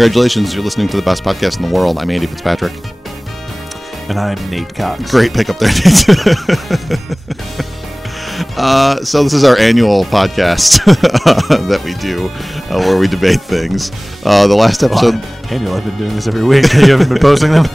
Congratulations, you're listening to the best podcast in the world. I'm Andy Fitzpatrick. And I'm Nate Cox. Great pickup there, Nate. uh, so this is our annual podcast that we do, uh, where we debate things. Uh, the last episode, Annual, I've been doing this every week. You haven't been posting them?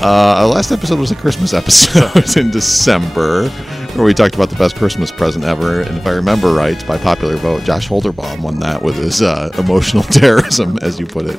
uh, our last episode was a Christmas episode in December, where we talked about the best Christmas present ever. And if I remember right, by popular vote, Josh Holderbaum won that with his uh, emotional terrorism, as you put it,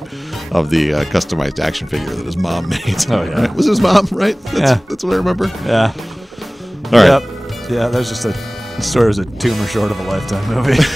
of the uh, customized action figure that his mom made. Oh, yeah. Right? was his mom right? That's, Yeah. that's what I remember. Yeah. All right. Yep. Yeah, that was just a story was a tumor short of a lifetime movie.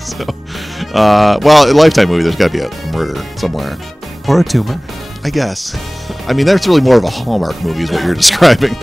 So, uh, well, a Lifetime movie, there's got to be a murder somewhere. or a tumor. I guess. I mean, that's really more of a Hallmark movie, is what you're describing.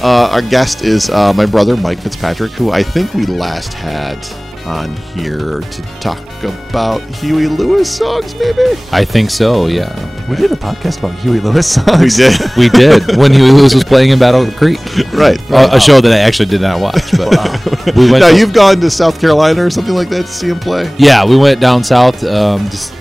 Uh, our guest is uh, my brother, Mike Fitzpatrick, who I think we last had on here to talk about Huey Lewis songs, maybe? I think so. Yeah, We did a podcast about Huey Lewis songs. We did. we did when Huey Lewis was playing in Battle Creek, right. Uh, a show that I actually did not watch. But we went. Now, to- you've gone to South Carolina or something like that to see him play? yeah, we went down south. Um, just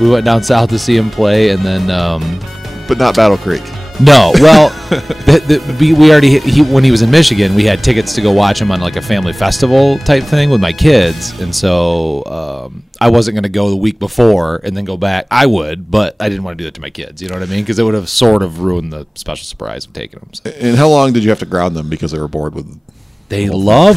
we went down south to see him play, and then um, But not Battle Creek. No. Well, the, the, we, we already he, when he was in Michigan, we had tickets to go watch him on like a family festival type thing with my kids, and so um, I wasn't going to go the week before and then go back. I would, but I didn't want to do that to my kids. You know what I mean? Because it would have sort of ruined the special surprise of taking them. So. And how long did you have to ground them because they were bored with They love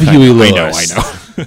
Huey I Lewis. know, I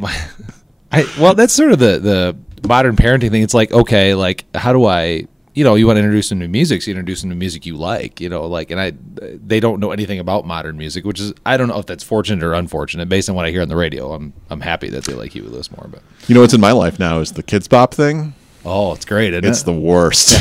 know. I, well, that's sort of the the modern parenting thing. It's like, okay, like how do I, you know, you want to introduce them to music, so you introduce them to music you like, you know, like, and I, they don't know anything about modern music, which is, I don't know if that's fortunate or unfortunate. Based on what I hear on the radio, I'm I'm happy that they like Huey Lewis more. But You know what's in my life now is the Kidz Bop thing. oh, it's great, isn't It's it? the worst.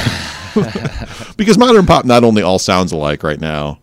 because modern pop not only all sounds alike right now,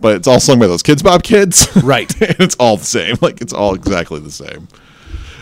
but it's all sung by those Kidz Bop kids. Right. and it's all the same. Like it's all exactly the same.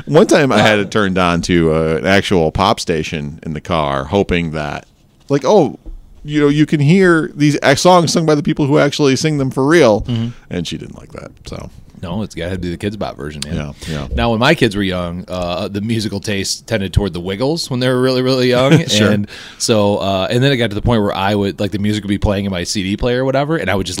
One time I had it turned on to uh, an actual pop station in the car, hoping that, like, oh, you know, you can hear these songs sung by the people who actually sing them for real. Mm-hmm. And she didn't like that. So, no, it's got to do the Kidz Bop version. Man. Yeah, yeah. Now, when my kids were young, uh, the musical taste tended toward the Wiggles when they were really, really young, Sure. and so, uh, and then it got to the point where I would like the music would be playing in my CD player or whatever, and I would just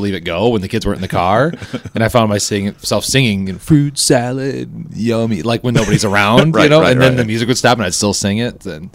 leave it go when the kids weren't in the car, and I found myself singing fruit salad, yummy, like when nobody's around, Right, you know, right, and then the music would stop and I'd still sing it, and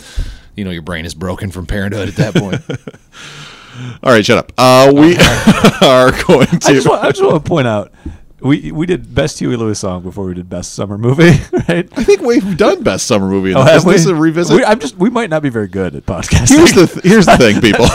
you know, your brain is broken from parenthood at that point. all right, shut up. Uh, we are going to. I just, want, I just want to point out we we did best Huey Lewis song before we did best summer movie, right? I think we've done best summer movie. Oh, Is have this we? a revisit? We, I'm just we might not be very good at podcasting. here's the th- here's the thing, people.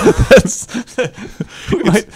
we might,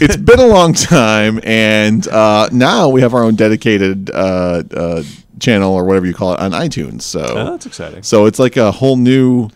it's been a long time, and uh, now we have our own dedicated uh, uh, channel or whatever you call it on iTunes. So Oh, that's exciting. So it's like a whole new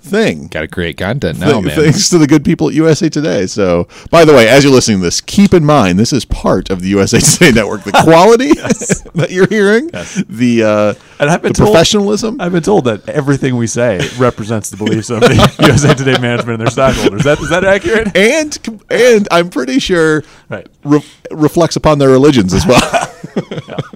thing. Got to create content now, Th- man. Thanks to the good people at USA Today. So, by the way, as you're listening to this, keep in mind this is part of the USA Today network. The quality that you're hearing, the uh, And I've been the told- professionalism. I've been told that everything we say represents the beliefs of the USA Today management and their stockholders. That is that accurate? and and I'm pretty sure Right. re- reflects upon their religions as well.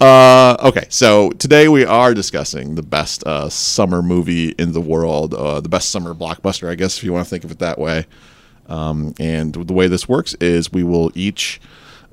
Uh, okay, so today we are discussing the best uh, summer movie in the world, uh, the best summer blockbuster, I guess, if you want to think of it that way. Um, and the way this works is we will each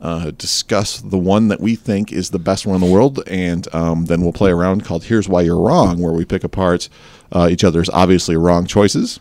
uh, discuss the one that we think is the best one in the world, and um, then we'll play around called "Here's Why You're Wrong," where we pick apart uh, each other's obviously wrong choices.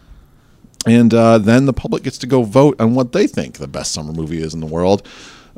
And uh, then the public gets to go vote on what they think the best summer movie is in the world.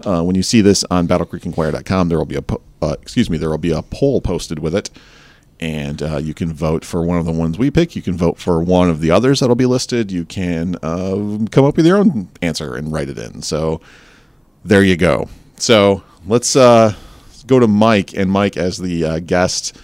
Uh, when you see this on BattleCreekInquirer.com, there will be a po- uh, excuse me, there will be a poll posted with it, and uh, you can vote for one of the ones we pick. You can vote for one of the others that'll be listed. You can uh, come up with your own answer and write it in. So there you go. So let's uh, go to Mike, and Mike as the uh, guest.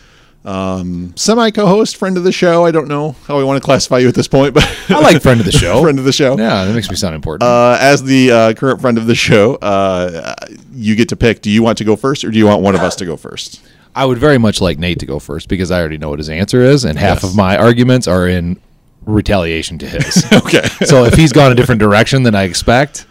Um, semi co-host, friend of the show. I don't know how we want to classify you at this point, but I like friend of the show. friend of the show. Yeah, that makes me sound important. Uh, as the uh, current friend of the show, uh, you get to pick. Do you want to go first, or do you want one of us to go first? I would very much like Nate to go first because I already know what his answer is, and half Yes. of my arguments are in retaliation to his. Okay. so if he's gone a different direction than I expect,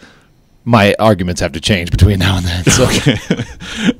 my arguments have to change between now and then. So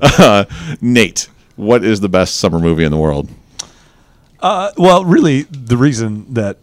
uh, Nate, what is the best summer movie in the world? Uh, well, really, the reason that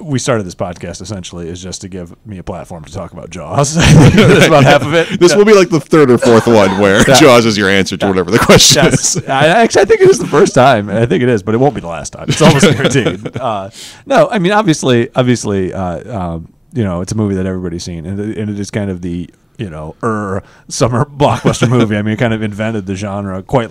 we started this podcast essentially is just to give me a platform to talk about Jaws. That's about half of it. This will be like the third or fourth one where Jaws is your answer to whatever the question is. I, actually, I think it is the first time. I think it is, but it won't be the last time. It's almost guaranteed. Uh, no, I mean, obviously, obviously, uh, um, you know, it's a movie that everybody's seen, and, and it is kind of the you know, er summer blockbuster movie. I mean, it kind of invented the genre quite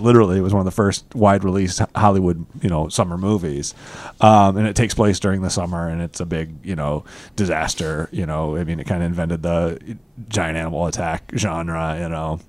literally. It was one of the first wide release Hollywood, you know, summer movies. Um, and it takes place during the summer and it's a big, you know, disaster, you know, I mean, it kind of invented the giant animal attack genre, you know.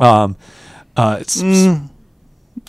Um, uh, it's,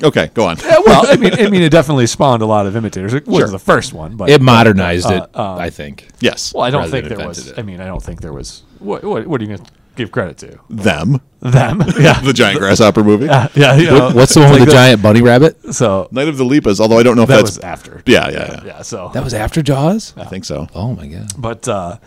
Okay, go on. yeah, well, I mean, I mean, it definitely spawned a lot of imitators. It wasn't the first one, but It modernized uh, it, um, I think. Yes, Well, I don't think there was. it. I mean, I don't think there was. What, what, what are you going to give credit to? them. Them? Yeah. The giant grasshopper movie. yeah. Yeah. you know, What's the one it's with the like giant bunny rabbit? So Night of the Lepus. Although I don't know if that that's was after. Yeah, yeah, yeah. Yeah. So That was after Jaws? I think so. Oh my god. But uh,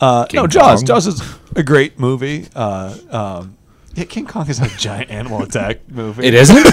uh, no, King Jaws. Kong. Jaws is a great movie. Uh, um, yeah, King Kong is not a giant animal attack movie. It isn't?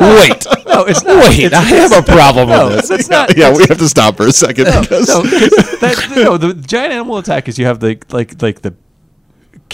Wait. No, it's not. Wait, It's- I have a problem no, with this. that's not. yeah, we have to stop for a second because no, 'cause that, no, the giant animal attack is you have the like like the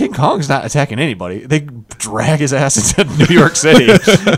King Kong's not attacking anybody. They drag his ass into New York City,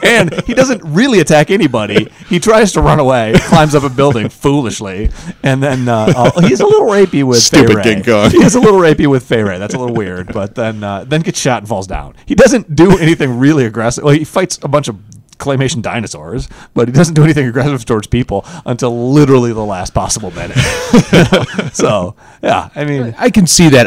and he doesn't really attack anybody. He tries to run away, climbs up a building foolishly, and then uh, uh, he's a little rapey with Stupid Fay. King Kong. He is a little rapey with Fay Wray. That's a little weird, but then uh, then gets shot and falls down. He doesn't do anything really aggressive. Well, he fights a bunch of claymation dinosaurs, but he doesn't do anything aggressive towards people until literally the last possible minute. so yeah, I mean, I can see that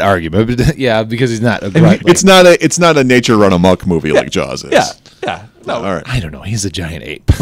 argument, but yeah, because he's not. Right, it's not a it's not a nature run amok movie like Jaws is. yeah, yeah, no, All right. I don't know. He's a giant ape.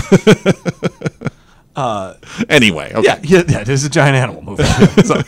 Anyway, okay. Yeah, yeah, yeah, it is a giant animal movie. So,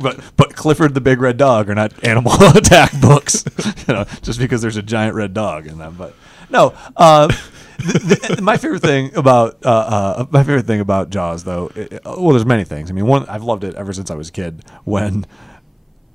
but but Clifford the Big Red Dog are not animal attack books, you know, just because there's a giant red dog in them. But no, uh, the, the, my favorite thing about uh, uh, my favorite thing about Jaws, though, it, well, there's many things. I mean, one I've loved it ever since I was a kid. When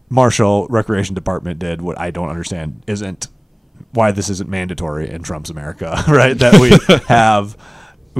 Marshall Recreation Department did what I don't understand isn't why this isn't mandatory in Trump's America, right? That we have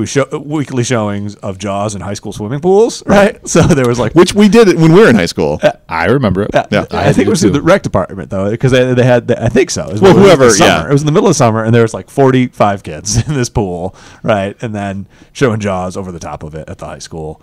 show uh, weekly showings of Jaws in high school swimming pools, right? So there was like Which we did it when we were in high school. Uh, I remember it. yeah, Yeah. I, think it was too. in the rec department though, because they, they had I think so. Well, whoever, the yeah. it was in the middle of summer, and there was like forty five kids in this pool, right? And then showing Jaws over the top of it at the high school.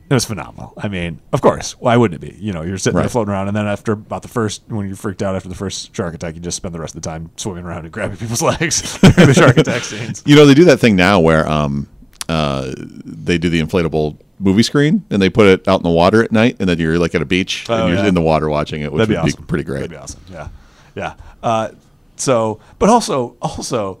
It was phenomenal. I mean, of course, why wouldn't it be? You know, you're sitting there floating around, and then after about the first, when you're freaked out after the first shark attack, you just spend the rest of the time swimming around and grabbing people's legs the shark attack scenes. You know, they do that thing now where um, uh, they do the inflatable movie screen and they put it out in the water at night, and then you're like at a beach Oh, and you're yeah. in the water watching it, which That'd be would awesome. pretty great. That'd be awesome. Yeah, yeah. Uh, so, but also, also,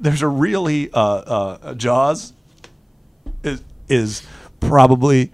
there's a really uh, uh, Jaws is is probably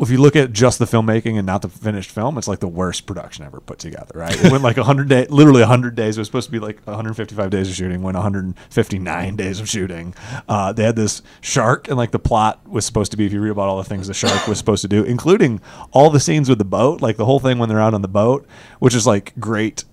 if you look at just the filmmaking and not the finished film, it's like the worst production ever put together. Right? It went like 100 days, literally 100 days. It was supposed to be like 155 days of shooting. Went 159 days of shooting. Uh, they had this shark, and like the plot was supposed to be, if you read about all the things the shark was supposed to do, including all the scenes with the boat, like the whole thing when they're out on the boat, which is like great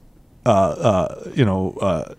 uh, uh, you know, uh,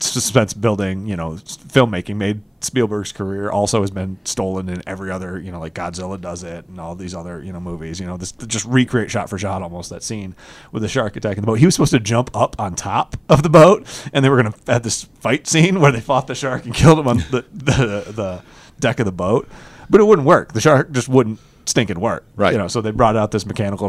suspense building, you know, filmmaking made Spielberg's career also has been stolen in every other, you know, like Godzilla does it and all these other, you know, movies. You know, this just recreate shot for shot almost that scene with the shark attacking the boat. He was supposed to jump up on top of the boat, and they were going to have this fight scene where they fought the shark and killed him on the the, the deck of the boat, but it wouldn't work. The shark just wouldn't stinking work. Right. You know, so they brought out this mechanical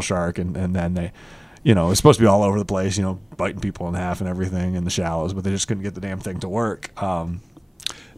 shark, and and then they you know, it's supposed to be all over the place, you know, biting people in half and everything in the shallows, but they just couldn't get the damn thing to work. Um,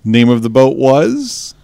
Name of the boat was?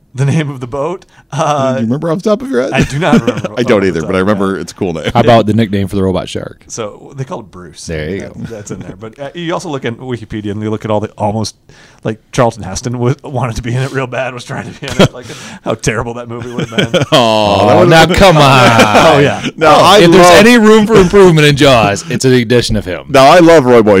The name of the boat, do uh, you remember off the top of your head? I do not remember. I don't either, but I remember it's a cool name. How about the nickname for the robot shark? So they call it Bruce. There you That- go. That's in there. But uh, you also look at Wikipedia and you look at all the almost like Charlton Heston was, wanted to be in it real bad, was trying to be in it. Like how terrible that movie would have been. Oh, now come on. oh yeah. No, I if there's any room for improvement in Jaws, it's an addition of him. now I love Roy Boy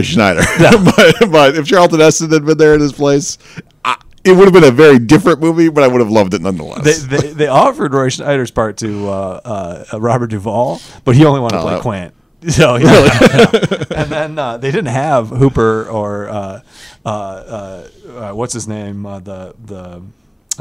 Scheider, but, but if Charlton Heston had been there in his place, I, it would have been a very different movie, but I would have loved it nonetheless. They, they, they offered Roy Scheider's part to uh, uh, Robert Duvall, but he only wanted to Oh, play that- Quint. So yeah, yeah. and then uh, they didn't have Hooper or uh, uh, uh, uh, what's his name? Uh, the the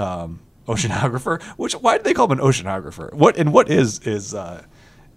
um, oceanographer. Which why did they call him an oceanographer? What and what is is uh,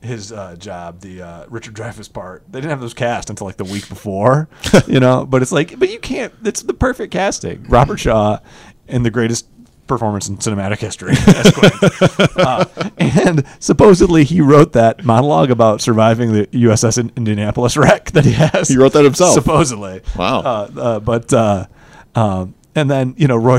his uh, job? The uh, Richard Dreyfuss part. They didn't have those cast until like the week before, you know. But it's like, but you can't. It's the perfect casting. Robert Shaw and the greatest performance in cinematic history. uh, and supposedly he wrote that monologue about surviving the USS in- Indianapolis wreck that he has. He wrote that himself. Supposedly. Wow. Uh, uh, but uh, um, and then you know Roy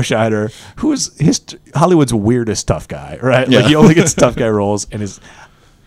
Scheider, who is his Hollywood's weirdest tough guy, right? Yeah. Like he only gets tough guy roles, and is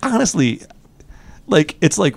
honestly like it's like.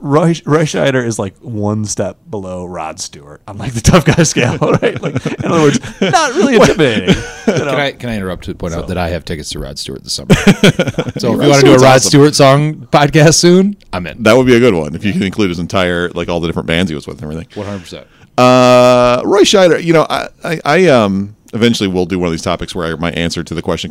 Roy, Roy Scheider is like one step below Rod Stewart on like the tough guy scale, right? Like in other words, not really intimidating. you know? Can I can I interrupt to point out that I have tickets to Rod Stewart this summer? so if you want to do a Rod awesome. Stewart song podcast soon, I'm in. That would be a good one if you can include his entire like all the different bands he was with and everything. One hundred percent. Uh, Roy Scheider, you know, I, I, I um eventually we'll do one of these topics where my answer to the question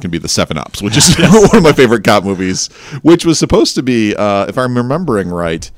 can be the Seven Ups, which is one of my favorite cop movies, which was supposed to be, uh, if I'm remembering right.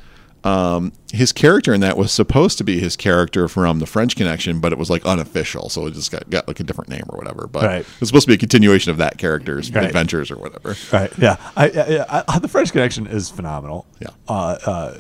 Um, his character in that was supposed to be his character from The French Connection, but it was like unofficial, so it just got, got like a different name or whatever. But Right. it was supposed to be a continuation of that character's Right. adventures or whatever. Right. Yeah. I, I, I, the French Connection is phenomenal. Yeah. Uh, uh,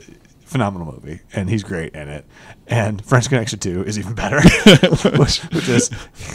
phenomenal movie, and he's great in it. And French Connection Two is even better, which, which is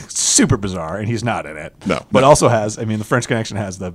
super bizarre, and he's not in it. No. But also has, I mean, the French Connection has the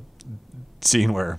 scene where.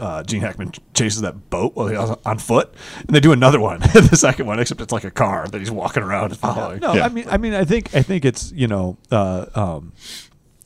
Uh, Gene Hackman chases that boat while he's on foot, and they do another one, the second one, except it's like a car that he's walking around following. No, Yeah. I mean, I mean, I think, I think it's you know, uh, um,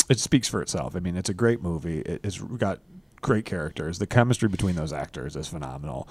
it speaks for itself. I mean, it's a great movie. It, it's got great characters. The chemistry between those actors is phenomenal.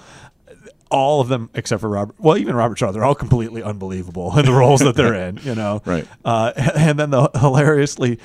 All of them, except for Robert. Well, even Robert Shaw, they're all completely unbelievable in the roles that they're in. You know, Right. Uh, and then the hilariously,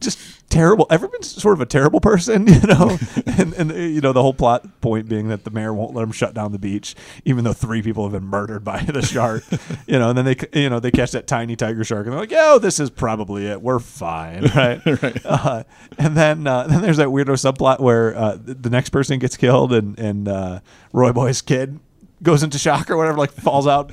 just terrible. Everyone's sort of a terrible person, you know. and and you know the whole plot point being that the mayor won't let him shut down the beach, even though three people have been murdered by the shark. you know, and then they you know they catch that tiny tiger shark and they're like, "Yo, this is probably it. We're fine, right?" right. Uh, and then uh, then there's that weirdo subplot where uh, the, next person gets killed and and uh, Roy Boy's kid. Goes into shock or whatever, like falls out,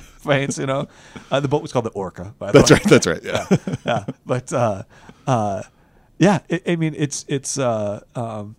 faints. You know, uh, the boat was called the Orca. By the That's way right. That's right. Yeah. yeah, but uh, uh, yeah, it, I mean, it's it's uh, um,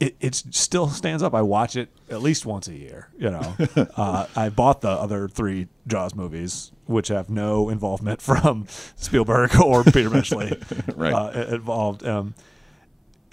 it it still stands up. I watch it at least once a year. You know, uh, I bought the other three Jaws movies, which have no involvement from Spielberg or Peter Benchley Right. uh, involved. Um,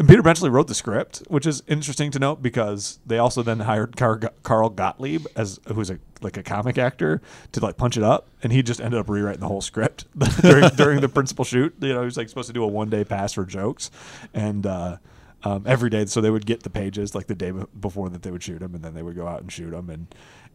and Peter Benchley wrote the script, which is interesting to note because they also then hired Car- Carl Gottlieb as who's a like a comic actor to like punch it up, and he just ended up rewriting the whole script during, during the principal shoot. You know, he was like supposed to do a one day pass for jokes, and uh, um, every day, so they would get the pages like the day before that they would shoot them, and then they would go out and shoot them, and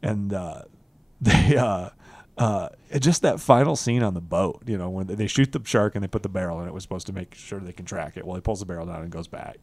and uh, they. Uh, uh, just that final scene on the boat, you know, when they- shoot the shark and they put the barrel in, it was supposed to make sure they can track it. Well, he pulls the barrel down and goes back,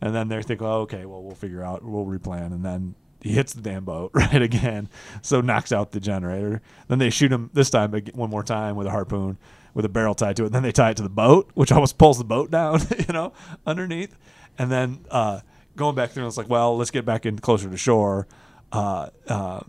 and then they think, oh, okay, well, we'll figure out, we'll replan, and then he hits the damn boat right again, so knocks out the generator. Then they shoot him this time one more time with a harpoon with a barrel tied to it. And then they tie it to the boat, which almost pulls the boat down, you know, underneath, and then uh, going back through, it's like, well, let's get back in closer to shore. Uh, uh,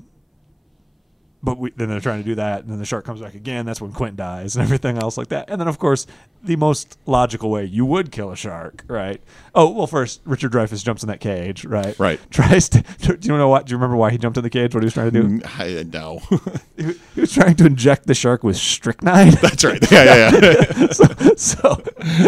but we, then they're trying to do that, and then the shark comes back again. That's when Quint dies and everything else like that. And then, of course, the most logical way you would kill a shark, right? Oh, well, first Richard Dreyfuss jumps in that cage, right? Right. Tries to. Do you know what? Do you remember why he jumped in the cage? What he was trying to do? Mm, I uh, know. He, he was trying to inject the shark with strychnine. That's right. Yeah, yeah, yeah. so, so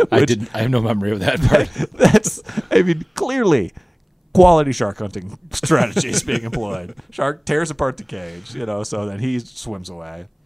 I didn't. I have no memory of that part. That's, I mean, clearly quality shark hunting strategies being employed. Shark tears apart the cage, you know, so then he swims away.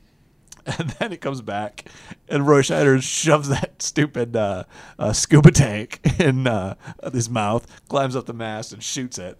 And then it comes back, and Roy Scheider shoves that stupid uh, uh, scuba tank in uh, his mouth, climbs up the mast, and shoots it.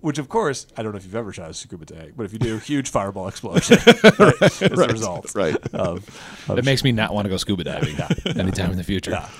Which, of course, I don't know if you've ever shot a scuba tank, but if you do, huge fireball explosion right, is the result. right. Of, of That makes me not want to go scuba diving anytime in the future. Yeah.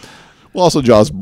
Well, also Jaws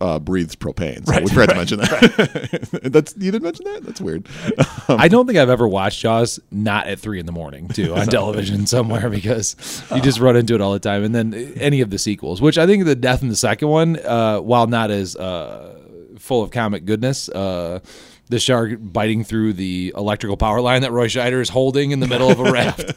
uh, breathes propane, so Right, we forgot to mention that. That's you didn't mention that. That's weird. I don't think I've ever watched Jaws not at three in the morning too on television somewhere because you just run into it all the time. And then any of the sequels, which I think the death in the second one, uh, while not as uh, full of comic goodness, uh, the shark biting through the electrical power line that Roy Scheider is holding in the middle of a raft.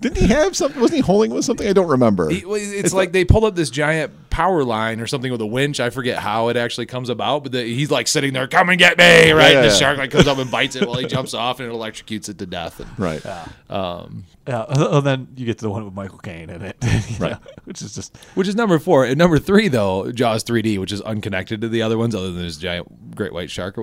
Didn't he have something? Wasn't he holding with something? I don't remember. He- well, it's, like they pulled up this giant power line or something with a winch. I forget how it actually comes about, but the, he's like sitting there, "Come and get me!" Right? yeah, and the yeah. shark like comes up and bites it while he jumps off and it electrocutes it to death. And, right. Yeah, um, and then you get to the one with Michael Caine in it, Right. know, which is just Which is number four. And number three, though, Jaws 3D, which is unconnected to the other ones, other than this giant great white shark or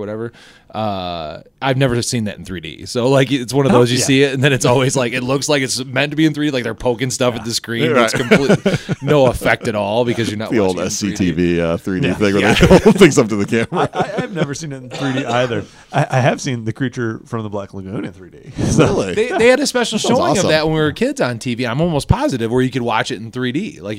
whatever. Uh, I've never seen that in 3D. So, like, it's one of those you yeah. see it, and then it's always like, it looks like it's meant to be in 3D, like they're poking stuff at the screen. Right. It's completely no effect at all because you're not The old watching it in 3D. SCTV uh, 3D Yeah. thing where they hold things up to the camera. I, I've never seen it in 3D either. I, I have seen the creature from the Black Lagoon in 3D. So- really? They, they had a special Sounds showing awesome. of that when we were kids on TV. I'm almost positive where you could watch it in 3D. Like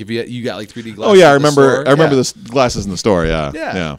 if you you got like 3D glasses. oh yeah, I remember. I remember Yeah. the glasses in the store. Yeah. Yeah.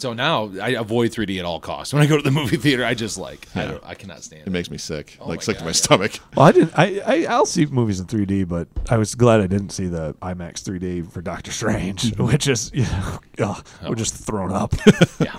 Yeah. So now I avoid 3D at all costs. When I go to the movie theater, I just like I don't I cannot stand It it. makes me sick. Oh like my sick to my yeah. stomach. Well, I didn't. I, I I'll see movies in 3D, but I was glad I didn't see the IMAX 3D for Doctor Strange, which is you know, ugh, we're just thrown up. Yeah.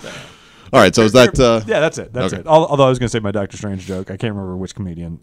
All right. So is that? Uh, yeah, that's it. That's Okay. it. Although I was going to say my Doctor Strange joke, I can't remember which comedian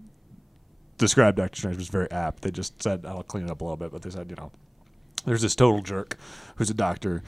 described Doctor Strange was very apt. They just said I'll clean it up a little bit, but they said you know, there's this total jerk who's a doctor,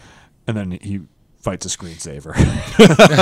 and then he fights a screensaver.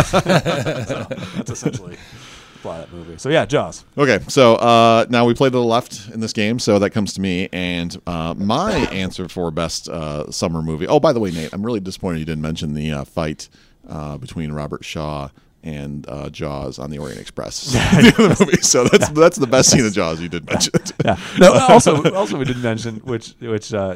so that's essentially the plot of that movie. So yeah, Jaws. Okay, so uh, now we play to the left in this game, so that comes to me, and uh, my answer for best uh, summer movie. Oh, by the way, Nate, I'm really disappointed you didn't mention the uh, fight uh, between Robert Shaw and uh, Jaws on the Orient Express. the other movie. So that's that's the best scene of Jaws you did mention. it. Yeah. No. Also, also we didn't mention which which uh,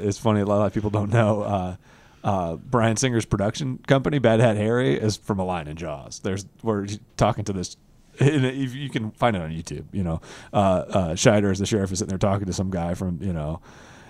is funny. A lot of people don't know. Uh, uh, Bryan Singer's production company, Bad Hat Harry, is from a line in Jaws. There's we're talking to this. You can find it on YouTube, you know, uh, uh, Scheider as the sheriff is sitting there talking to some guy from, you know,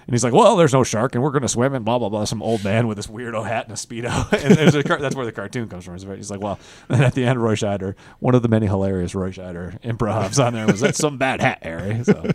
and he's like, "Well, there's no shark, and we're going to swim." And blah blah blah. Some old man with this weirdo hat and a speedo, and a car- that's where the cartoon comes from. He's like, "Well," and at the end, Roy Scheider, one of the many hilarious Roy Scheider improvs on there was that some bad hat, Harry. So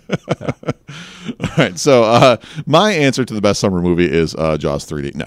All right, so uh, my answer to the best summer movie is uh, Jaws 3D. No,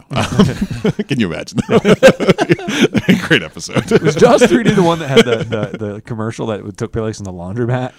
can you imagine? Great episode. Was Jaws 3D the one that had the, the, the commercial that took place in the laundromat?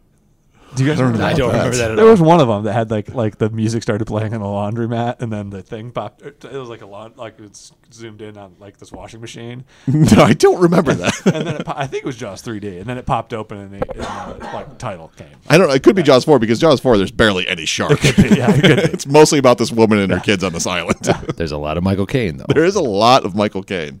Do you guys remember I that? don't remember that at There all. was one of them that had like like the music started playing in the laundromat, and then the thing popped. It was like a lawn, like it's zoomed in on like this washing machine, no, I don't remember that. and then it, po- I think it was Jaws 3D, and then it popped open, and the, and the like title came. I don't. It could be Jaws 4 because Jaws 4 there's barely any shark. yeah, it could be. it's mostly about this woman and her kids on this island. There's a lot of Michael Caine though. there is a lot of Michael Caine.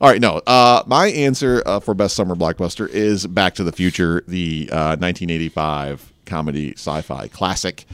All right, no. Uh, my answer uh, for best summer blockbuster is Back to the Future, the uh, 1985 comedy sci-fi classic.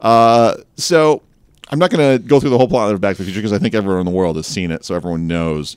Uh, so I'm not going to go through the whole plot of Back to the Future because I think everyone in the world has seen it, so everyone knows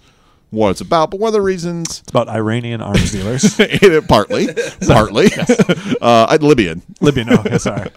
what it's about. But one of the reasons, It's about Iranian arms dealers. partly, partly, uh, Libyan, Libya, no, yeah, sorry.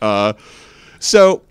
So,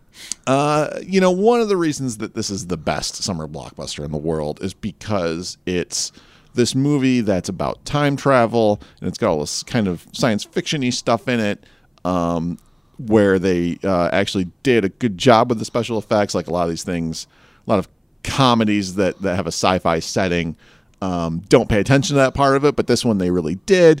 uh, you know, one of the reasons that this is the best summer blockbuster in the world is because it's this movie that's about time travel and it's got all this kind of science fiction-y stuff in it. Um, where they uh, actually did a good job with the special effects, like a lot of these things, a lot of comedies that, that have a sci-fi setting um, don't pay attention to that part of it, but this one they really did.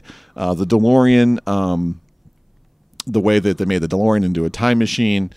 Uh, the DeLorean, um, the way that they made the DeLorean into a time machine,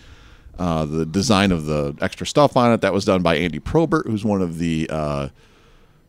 uh, the design of the extra stuff on it that was done by Andy Probert, who's one of the uh,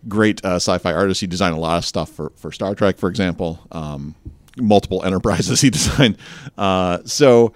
great uh, sci-fi artists. He designed a lot of stuff for for Star Trek, for example. Um, multiple enterprises he designed. Uh, so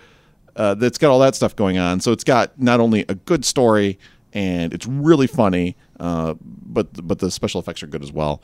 uh, that's got all that stuff going on. So it's got not only a good story and it's really funny, uh, but but the special effects are good as well.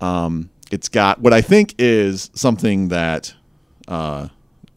Um, it's got what I think is something that I,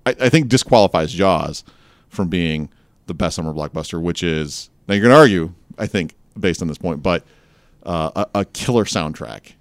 I think disqualifies Jaws from being the best summer blockbuster, which is now you're going to argue, I think, based on this point, but uh, a, a killer soundtrack.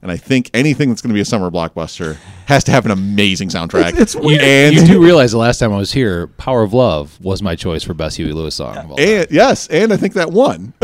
And I think anything that's going to be a summer blockbuster has to have an amazing soundtrack. It's- it's weird. and you do realize the last time I was here, "Power of Love" was my choice for best Huey Lewis song. of all time. and yes, and I think that won.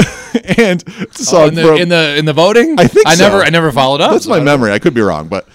and it's a Oh, song in the from, in the in the voting, I think I so. never I never followed up. that's so my I don't- memory. I could be wrong, but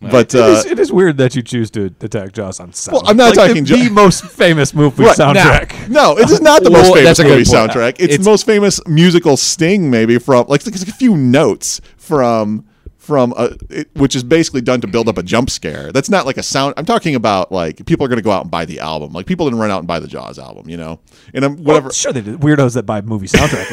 No. but uh, is, it is weird that you choose to attack Jaws on sound. Well, I'm not Like, talking the, Ja- the most famous movie Right, soundtrack. No, it is not the Well, most famous that's a good movie point. soundtrack. It's, It's- the most famous musical sting, maybe from like, like a few notes from from a, it, which is basically done to build up a jump scare. That's not like a sound. I'm talking about like people are going to go out and buy the album. Like people didn't run out and buy the Jaws album, you know. And I'm whatever. Well, sure, they did. Weirdos that buy movie soundtrack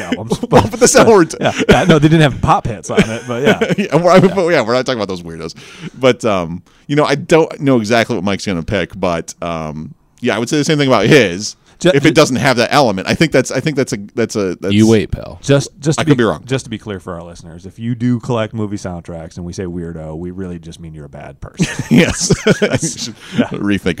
albums. But, but that's not what yeah, yeah, no, they didn't have pop hits on it, but yeah. yeah, we're, mean, but yeah, we're not talking about those weirdos. But um, you know, I don't know exactly what Mike's going to pick, but um, yeah, I would say the same thing about his. Ju- if it doesn't have that element, I think that's I think that's a that's a that's, You wait, pal. Just, just to I could be wrong. Just to be clear for our listeners, if you do collect movie soundtracks and we say weirdo, we really just mean you're a bad person. Yes, I should rethink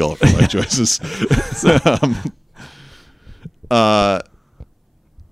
all of my life choices. um, uh,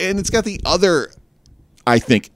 and it's got the other, I think,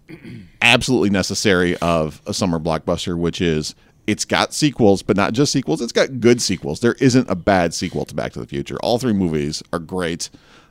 absolutely necessary of a summer blockbuster, which is it's got sequels, but not just sequels. It's got good sequels. There isn't a bad sequel to Back to the Future. All three movies are great.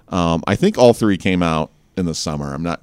Um, I think all three came out in the summer. I'm not.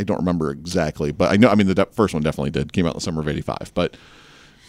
I don't remember exactly, but I know. I mean, the de- first one definitely did. Came out in the summer of '85, but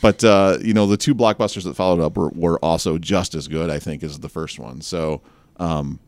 but uh, you know the two blockbusters that followed up were, were also just as good i think as the first one so um,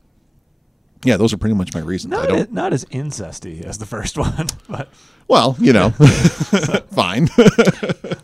yeah those are pretty much my reasons. I not, don't as, not as incesty as the first one, but well you know fine.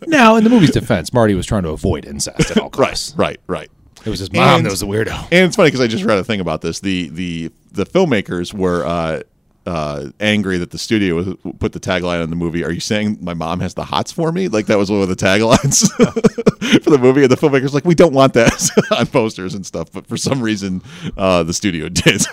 Now, in the movie's defense, Marty was trying to avoid incest at all right costs. right right. It was his mom And- that was the weirdo. and it's funny because i just read a thing about this. The the the filmmakers were uh, uh, angry that the studio put the tagline on the movie. Are you saying my mom has the hots for me? Like that was one of the taglines for the movie. And the filmmakers like, we don't want that on posters and stuff. But for some reason, uh, the studio did.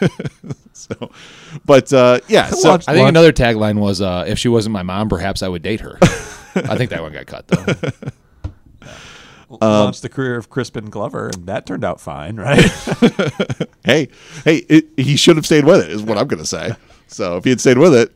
so, but uh, yeah, so I think another tagline was, uh, "If she wasn't my mom, perhaps I would date her." I think that one got cut though. Um, launched the career of Crispin Glover, and that turned out fine, right? hey, hey, it, he should have stayed with it. Is what I'm going to say. So if he had stayed with it,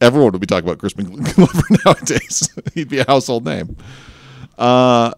everyone would be talking about Crispin Glover nowadays. He'd be a household name. Uh,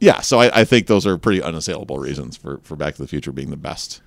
yeah. So I, I think those are pretty unassailable reasons for for Back to the Future being the best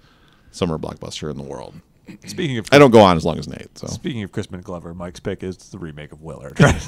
summer blockbuster in the world. Speaking of I don't go on as long as Nate. So speaking of Crispin Glover, Mike's pick is the remake of Willard. Right?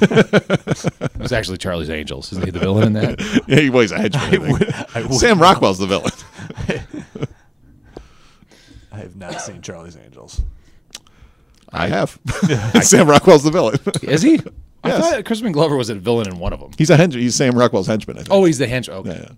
It was actually Charlie's Angels. Isn't he the villain in that? yeah, he was a henchman. I think. would- I would Sam Rockwell's the villain. I have not seen Charlie's Angels. I have. Sam Rockwell's the villain. Is he? I Yes. thought Crispin Glover was a villain in one of them. He's a henchman. He's Sam Rockwell's henchman. I think. Oh, he's the henchman. Okay. yeah, yeah.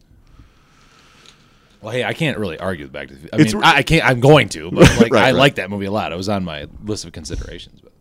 Well, hey, I can't really argue with Back to the I It's mean, re- I, I can't. I'm going to, but like, Right, I right. like that movie a lot. It was on my list of considerations. But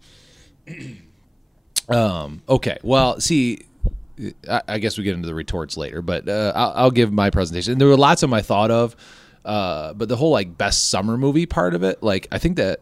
um, okay, well, see, I, I guess we get into the retorts later, but uh, I'll, I'll give my presentation. And there were lots of them I thought of, uh, but the whole like best summer movie part of it, like I think that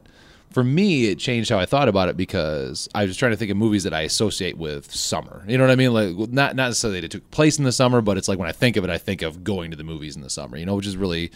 for me it changed how I thought about it because I was trying to think of movies that I associate with summer. You know what I mean? Like not not necessarily that it took place in the summer, but it's like when I think of it, I think of going to the movies in the summer. You know, which is really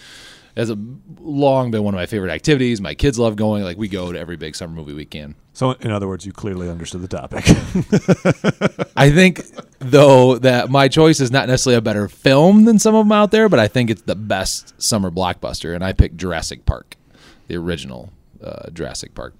has a long been one of my favorite activities. My kids love going. Like we go to every big summer movie weekend. So, in other words, you clearly understood the topic. I think though that my choice is not necessarily a better film than some of them out there, but I think it's the best summer blockbuster, and I picked Jurassic Park, the original uh, Jurassic Park.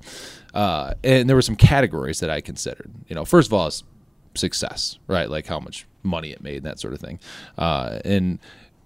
Uh, and there were some categories that I considered. You know, first of all, is success, right? Like how much money it made, that sort of thing. Uh, and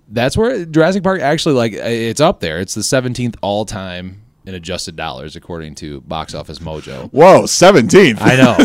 that's where Jurassic Park actually like it's up there. It's the 17th all time in adjusted dollars according to Box Office Mojo. Whoa, seventeenth. I know.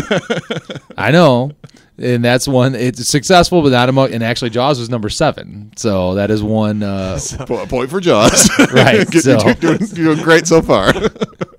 I know. And that's one. It's successful, but not among. And actually, Jaws was number seven, so that is one. Uh, Po- point for Jaws. Right, Good- so- you're doing, you're doing great so far.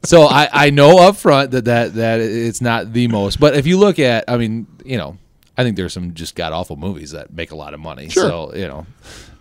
so I, I know up front that, that that it's not the most. But if you look at, I mean, you know, I think there's some just god awful movies that make a lot of money. Sure. So you know,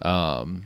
um,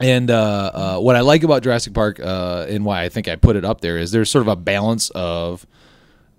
and uh, uh, what I like about Jurassic Park uh, and why I think I put it up there is there's sort of a balance of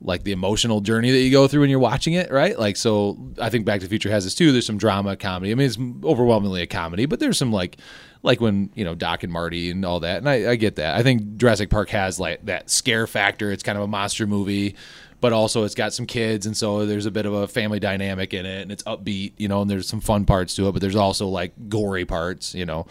like the emotional journey that you go through when you're watching it, right? Like, so I think Back to the Future has this too. There's some drama, comedy. I mean, it's overwhelmingly a comedy, but there's some like, like when you know Doc and Marty and all that, and I, I get that. I think Jurassic Park has like that scare factor. It's kind of a monster movie, but also it's got some kids, and so there's a bit of a family dynamic in it, and it's upbeat, you know, and there's some fun parts to it, but there's also like gory parts, you know,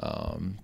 um,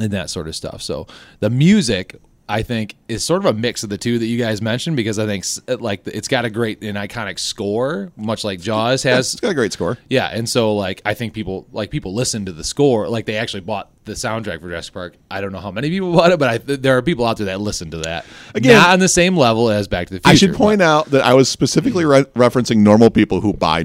and that sort of stuff. So the music I think is sort of a mix of the two that you guys mentioned because I think uh, like it's got a great and iconic score, much like Jaws has. It's got a great score. Yeah, and so like I think people like people listen to the score, like they actually bought the soundtrack for Jurassic Park. I don't know how many people bought it, but I, there are people out there that listen to that. Again- not on the same level as Back to the Future. I should point out that I was specifically re- referencing normal people who buy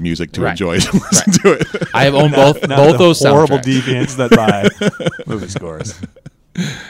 music to Right. enjoy it and listen to it. I have owned both Not both the those horrible soundtracks. deviants that buy movie scores.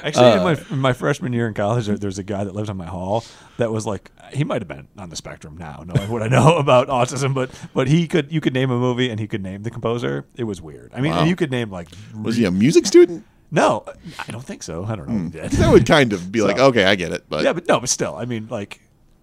Actually, in, my, uh, in my freshman year in college, there, was a guy that lived on my hall that was like, he might have been on the spectrum now, knowing what I know about autism, but but he could, you could name a movie and he could name the composer. It was weird. I mean, Wow. you could name like, Was he a music student? no, I don't think so. I don't know. If he. Hmm. That would kind of be like, okay, I get it. But yeah, but no, but still, I mean, like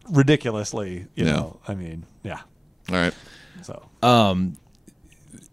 ridiculously, you Yeah. know. I mean, yeah. all right. So um,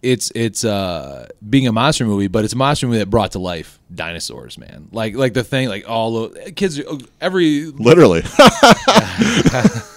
it's it's uh being a monster movie, but it's a monster movie that brought to life dinosaurs, man. Like like the thing, like all the kids, every Literally.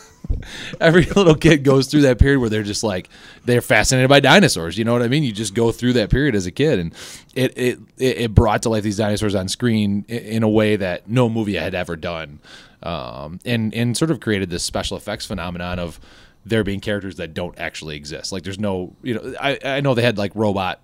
every little kid goes through that period where they're just like they're fascinated by dinosaurs. You know what I mean? You just go through that period as a kid, and it it it brought to life these dinosaurs on screen in a way that no movie had ever done, um, and and sort of created this special effects phenomenon of there being characters that don't actually exist. Like there's no, you know, I I know they had like robot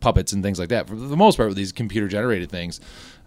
puppets and things like that. For the most part, with these computer generated things,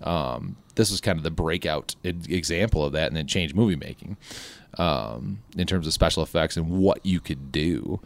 um, this was kind of the breakout example of that, and then changed movie making um, in terms of special effects and what you could do.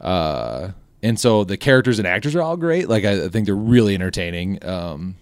Uh, and so the characters and actors are all great. Like I, I think they're really entertaining um,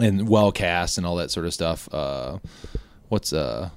and well cast and all that sort of stuff. Uh, what's uh,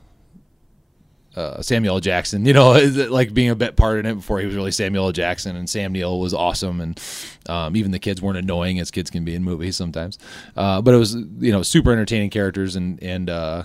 uh, Samuel Jackson, you know, like being a bit part in it before he was really Samuel Jackson, and Sam Neill was awesome, and um, even the kids weren't annoying as kids can be in movies sometimes. Uh, but it was you know super entertaining characters and and uh,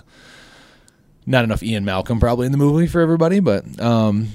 not enough Ian Malcolm probably in the movie for everybody, but um,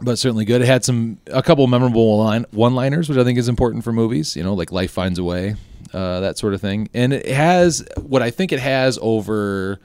but certainly good. It had some a couple memorable line, one-liners, which I think is important for movies. You know, like "Life Finds a Way," uh, that sort of thing. And it has what I think it has over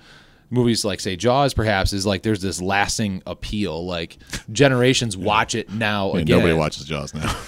movies like say Jaws, perhaps, is like there's this lasting appeal. Like generations watch it now And again. nobody watches Jaws now.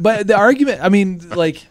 But the argument, I mean, like.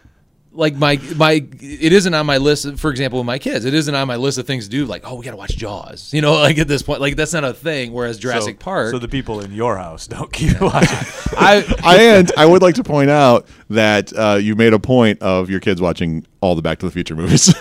Like my my, it isn't on my list. For example, with my kids, it isn't on my list of things to do. Like, oh, we got to watch Jaws. You know, like at this point, like that's not a thing. Whereas Jurassic so, Park, So the people in your house don't keep watching. I and I would like to point out that uh, you made a point of your kids watching all the Back to the Future movies.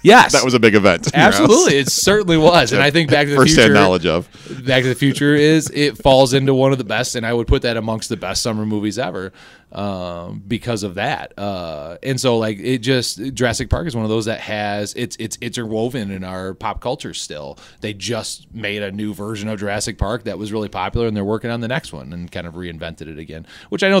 Yes, that was a big event. in your house. Absolutely, it certainly was, and I think Back to the First-hand Future. knowledge of. Back to the Future is it falls into one of the best, and I would put that amongst the best summer movies ever um, because of that. Uh, and so, like, it just Jurassic Park is one of those that has it's it's interwoven in our pop culture. Still, they just made a new version of Jurassic Park that was really popular, and they're working on the next one and kind of reinvented it again. Which I know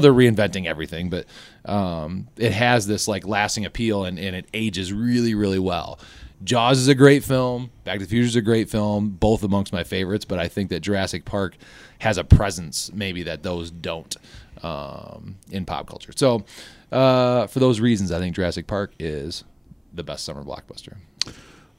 they're reinventing everything, but um, it has this like lasting appeal, and, and it ages really really well. Jaws is a great film. Back to the Future is a great film, both amongst my favorites. But I think that Jurassic Park has a presence maybe that those don't um, in pop culture. So uh, for those reasons, I think Jurassic Park is the best summer blockbuster.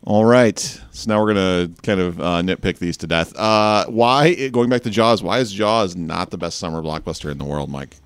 All right. So now we're gonna kind of uh, nitpick these to death. Uh, why going back to Jaws? Why is Jaws not the best summer blockbuster in the world, Mike?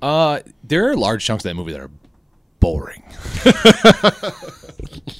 Uh, there are large chunks of that movie that are boring.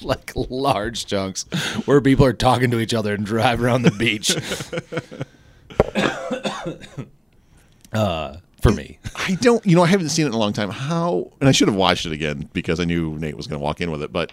like large chunks where people are talking to each other and drive around the beach. Uh, for me. I don't. You know, I haven't seen it in a long time. How? And I should have watched it again because I knew Nate was going to walk in with it. But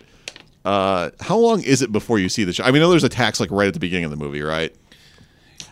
uh, how long is it before you see the show? I mean, I know there's attacks like right at the beginning of the movie, right?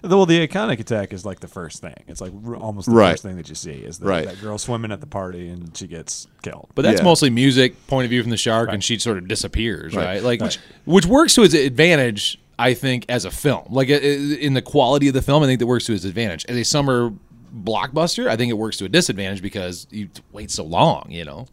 well, the iconic attack is like the first thing. It's like r- almost the Right. first thing that you see is the, Right. that girl swimming at the party and she gets killed. But that's Yeah. mostly music, point of view from the shark, and she sort of disappears, right? Right. Like, Which, which works to his advantage, I think, as a film. Like uh, in the quality of the film, I think that works to his advantage. As a summer blockbuster, I think it works to a disadvantage because you wait so long. You know,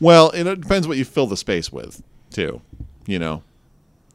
Well, and it depends what you fill the space with, too. You know,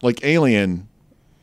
like Alien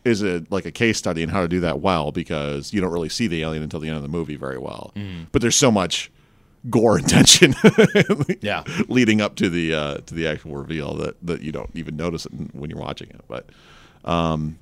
is a like a case study in how to do that well because you don't really see the alien until the end of the movie very well. But there's so much gore and tension, Yeah. leading up to the uh, to the actual reveal that that you don't even notice it when you're watching it. But um,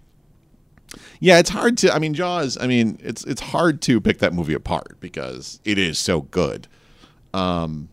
yeah, it's hard to. I mean, Jaws. I mean, it's it's hard to pick that movie apart because it is so good. Um,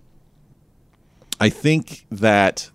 I think that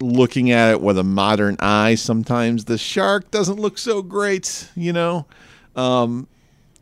looking at it with a modern eye, sometimes the shark doesn't look so great. You know, um,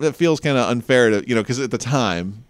it feels kind of unfair to you know because at the time,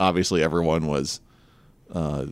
obviously everyone was. Uh,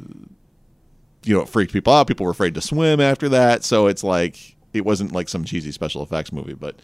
you know, it freaked people out. People were afraid to swim after that. So it's like it wasn't like some cheesy special effects movie, but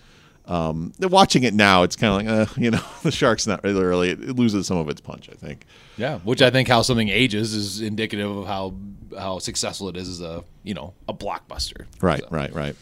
um, watching it now, it's kind of like, uh, you know, the shark's not really, really, it loses some of its punch, I think. Yeah, which I think how something ages is indicative of how how successful it is as a you know a blockbuster. Right, So. right, right.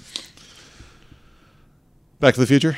Back to the Future.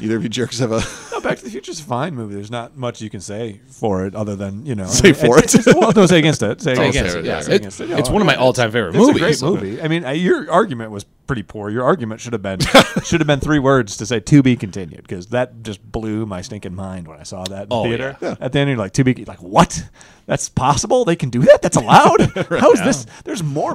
Either of you jerks have a No, Back to the Future is a fine movie. There's not much you can say for it other than you know Say for it's- it. it's- well, no, say against it. Say Say against, against it, it, yeah, yeah. say It- against it. No, it's one of my all-time favorite It's movies. a great movie. I mean, uh, your argument was pretty poor. Your argument should have been should have been three words to say "to be continued" because that just blew my stinking mind when I saw that in the Oh, theater. yeah. At the end, you're like, "To be like what? That's possible? They can do that? That's allowed? How is this? There's more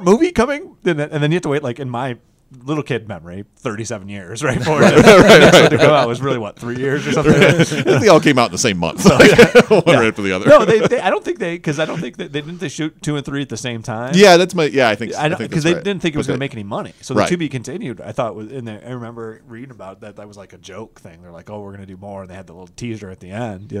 movie coming?" Than that? And then you have to wait. Like in my little kid memory, 37 years, right? For right, to come out was really what three years or something. they all came out in the same month. Like, one right after the other. no, they, they. I don't think they because I don't think that they didn't they shoot two and three at the same time. yeah, that's my, yeah, I think, I I don't think because they right. didn't think it was going to make any money. So the Right. to be continued, I thought was in there. I remember reading about that. That was like a joke thing. They're like, "Oh, we're going to do more," and they had the little teaser at the end. You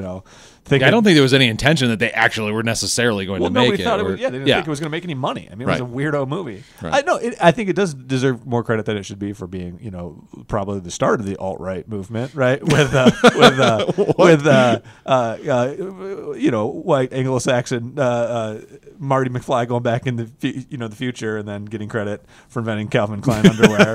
know, thinking, Yeah, I don't think there was any intention that they actually were necessarily going Well, to make nobody it. thought it was. Yeah, they didn't think it was going to make any money. I mean, it was a weirdo movie. Right. I know. It, I think it does deserve more credit than it should be for being, you know, probably the start of the alt right movement, right? With uh, with uh, with uh, uh, uh, you know, white Anglo-Saxon uh, uh, Marty McFly going back in the you know the future and then getting credit for inventing Calvin Klein underwear,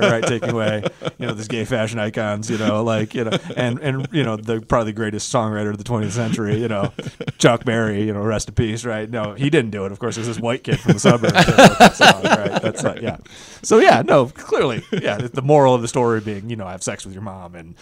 right? Taking away you know these gay fashion icons, you know, like you know, and and you know the probably the greatest songwriter of the 20th century, you know, Chuck Berry, you know, rest in peace, right? No, he didn't do it. Of course, it was this white kid from the suburbs. that song, right? That's uh, yeah. So yeah, no, clearly, yeah. The moral of the story being, you know, have sex with your mom and.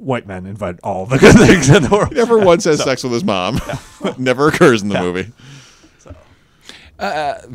White men invite all the good things in the world. Never once has sex with his mom. Never occurs in the Yeah. movie. Uh, uh,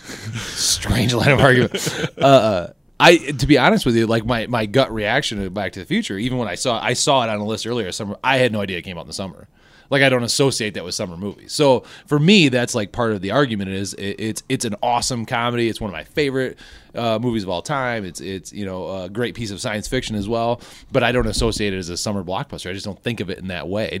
strange line of argument. Uh, uh, I to be honest with you, like my, my gut reaction to Back to the Future, even when I saw I saw it on a list earlier summer, I had no idea it came out in the summer. Like I don't associate that with summer movies. So for me, that's like part of the argument is it, it's it's an awesome comedy. It's one of my favorite uh, movies of all time. It's it's you know a great piece of science fiction as well. But I don't associate it as a summer blockbuster. I just don't think of it in that way. It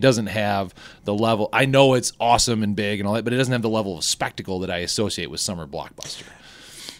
doesn't have the level. I know it's awesome and big and all that, but it doesn't have the level of spectacle that I associate with summer blockbuster.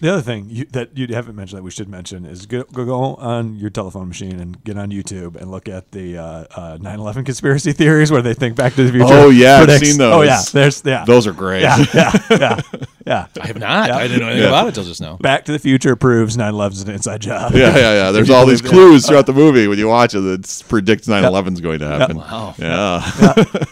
The other thing you, that you haven't mentioned that we should mention is go, go go on your telephone machine and get on YouTube and look at the uh, uh, 9/11 conspiracy theories where they think Back to the Future. Oh, yeah, I've seen those. Oh yeah, there's yeah, Those are great. yeah, yeah, yeah, yeah. I have not. Yeah. I didn't know anything Yeah. about it till just now. Back to the Future proves 9/11 is an inside job. Yeah, yeah, yeah. There's all these believe that. clues throughout the movie when you watch it that predicts 9 11 is going to happen. Wow. Yeah.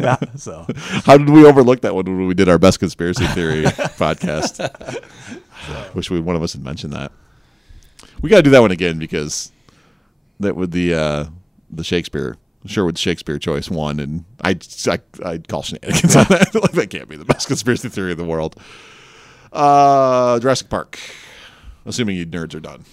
yeah. So How did we overlook that one when we did our best conspiracy theory podcast? Wish we one of us had mentioned that. We got to do that one again because that with the uh, the Shakespeare Sherwood Shakespeare choice one, and I I I'd call shenanigans on that. like that can't be the best conspiracy theory in the world. Uh, Jurassic Park. Assuming you nerds are done.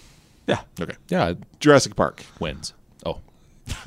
yeah. Okay. Yeah, Jurassic Park. wins. Oh,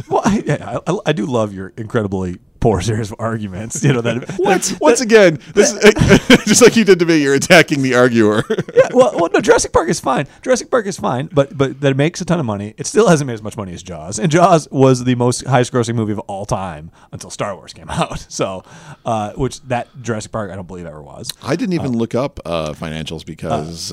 Well, I, yeah, I, I do love your incredibly poor series of arguments. You know that Once, once again, this just like you did to me, you're attacking the arguer. yeah, well, well, no, Jurassic Park is fine. Jurassic Park is fine, but but that it makes a ton of money. It still hasn't made as much money as Jaws, and Jaws was the most highest grossing movie of all time until Star Wars came out. So, uh, which that Jurassic Park I don't believe ever was. I didn't even look up uh, financials because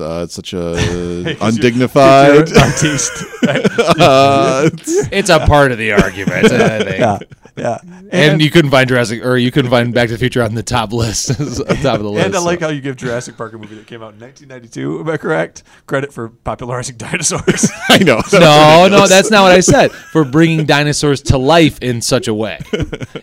uh, it's such a 'Cause you're- undignified. you're artiste, right? uh, it's- it's a part of the argument. I think. yeah, yeah, mm-hmm. And, you couldn't find Jurassic, or you couldn't find Back to the Future on the top list, on top of the list. And I like so. how you give Jurassic Park a movie that came out in 1992. Am I correct? Credit for popularizing dinosaurs. I know. no, no, that's not what I said. For bringing dinosaurs to life in such a way,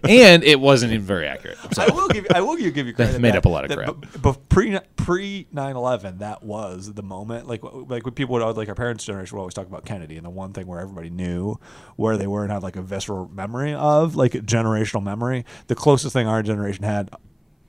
and it wasn't even very accurate. So, I will give you, I will give you credit. made that- up a lot of that crap. b- But pre pre 9/11, that was the moment. Like like when people would like our parents' generation would always talk about Kennedy, and the one thing where everybody knew where they were and had like a visceral memory of, like generational memory. The closest thing our generation had.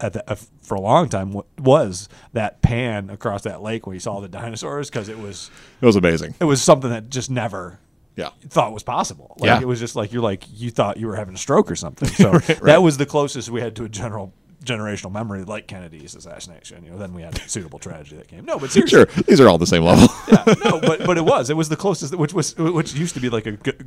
At the, uh, for a long time w- was that pan across that lake where you saw the dinosaurs because it was It was amazing. it was something that just never Yeah. thought was possible. Like Yeah. it was just like you're like you thought you were having a stroke or something. So that was the closest we had to a general generational memory like Kennedy's assassination. You know, then we had a suitable tragedy that came. No, but seriously, Sure, these are all the same level. yeah, no, but but it was it was the closest, which was which used to be like a good,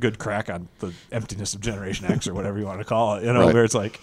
good crack on the emptiness of Generation X or whatever you want to call it. You know, Right. where it's like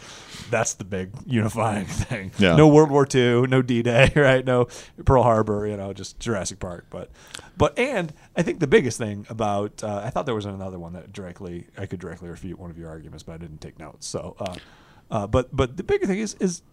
that's the big unifying thing. Yeah. No World War II, no D Day, right? No Pearl Harbor. You know, just Jurassic Park. But but and I think the biggest thing about uh, I thought there was another one that directly I could directly refute one of your arguments, but I didn't take notes. So, uh, uh, but but the bigger thing is is.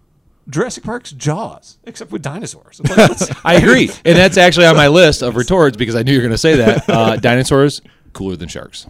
Jurassic Park's Jaws, except with dinosaurs. Like, I agree, and that's actually on my list of retorts because I knew you were going to say that. Uh, dinosaurs cooler than sharks.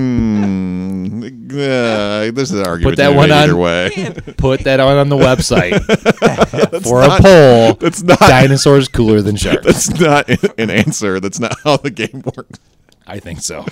Mm, yeah, this is an argument Put that one on. either way. Put that on on the website for not- a poll. that's not- dinosaurs cooler than sharks. That's not an answer. That's not how the game works. I think so.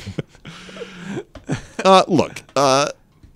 Uh, look, uh,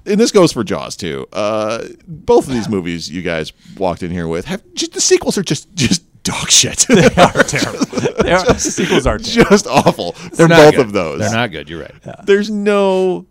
and this goes for Jaws too. Uh, both of these movies you guys walked in here with have just, the sequels are just just dog shit. they are terrible. They are, sequels are terrible. just awful They're both good. of those. They're not good. You're right. There's no,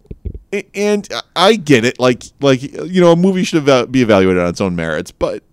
and I get it. Like like you know, a movie should be evaluated on its own merits, but.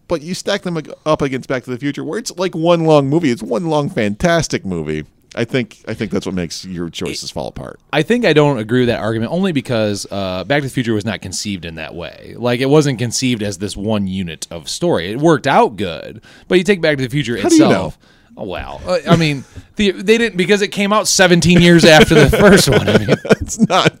But you stack them up against Back to the Future, where it's like one long movie. It's one long fantastic movie. I think I think that's what makes your choices fall apart. I think I don't agree with that argument only because uh, Back to the Future was not conceived in that way. Like it wasn't conceived as this one unit of story. It worked out good, but you take Back to the Future How do you itself. Oh wow! Uh, I mean, the, they didn't because it came out 17 years after the first one. I mean, That's not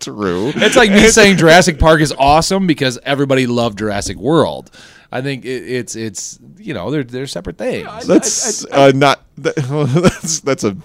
true. it's like me saying Jurassic Park is awesome because everybody loved Jurassic World. I think it, it's it's you know they're they're separate things. That's uh, not. That, that's that's a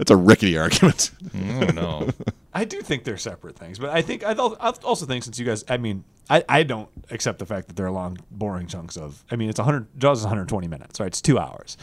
that's a rickety argument. I don't know. I do think they're separate things, but I think I also think since you guys, I mean, I, I don't accept the fact that they're long, boring chunks of. I mean, it's 100 Jaws is 120 minutes, right? It's two hours.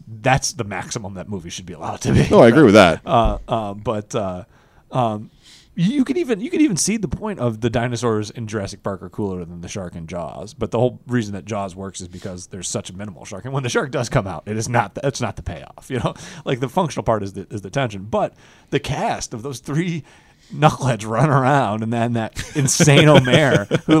That's the maximum that movie should be allowed to be. No, I agree with that. Uh, uh, but uh, um, you you could even you could even see the point of the dinosaurs in Jurassic Park are cooler than the shark in Jaws. But the whole reason that Jaws works is because there's such a minimal shark, and when the shark does come out, it is not the, it's not the payoff. You know, like the functional part is the is the tension, but the cast of those three. Knuckleheads run around, and then that insane Omer, who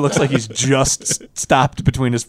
looks like he's just stopped between his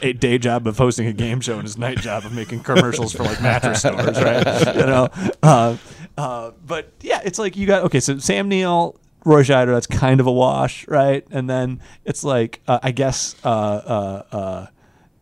day job of hosting a game show and his night job of making commercials for like mattress stores, right? You know, uh, uh, but yeah, it's like you got okay. So Sam Neill, Roy Scheider, that's kind of a wash, right? And then it's like uh, I guess uh, uh,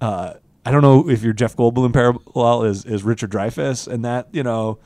uh, I don't know if your Jeff Goldblum parallel is is Richard Dreyfuss, and that you know,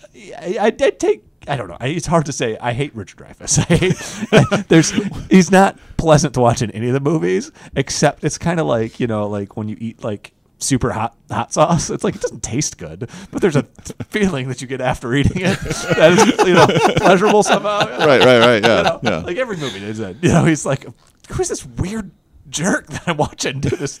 I, I take. I don't know. I, it's hard to say. I hate Richard Dreyfuss. There's he's not pleasant to watch in any of the movies, except it's kind of like you know, like when you eat like super hot hot sauce. It's like it doesn't taste good, but there's a feeling that you get after eating it that is you know pleasurable somehow. right, right, right. Yeah, You know, yeah. Like every movie is that. You know, he's like, who's this weird jerk that I'm watching do this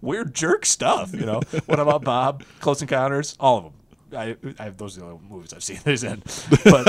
weird jerk stuff? You know, what about Bob? Close Encounters, all of them. I, I have those are the only movies I've seen that he's in, but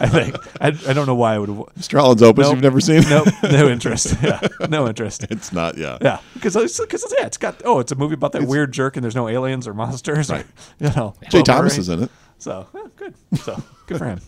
I think I, I don't know why I would. have Mr. Holland's Opus, Nope. you've never seen? Nope, no interest. Yeah, no interest. It's not. Yeah. Yeah, because because yeah, it's got oh, it's a movie about that weird jerk and there's no aliens or monsters. Or, you know, Jay Bill Thomas Murray. is in it. So yeah, good. So good for him.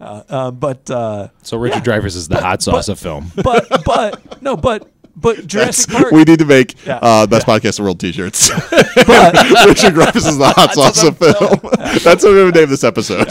Uh, uh, but uh, So Richard Dreyfuss is the hot sauce of film. but but no, but but Jurassic Park. We need to make Yeah. uh, best podcast in the world T-shirts. but Richard Dreyfuss is the hot sauce of film. That's what we're gonna name this episode.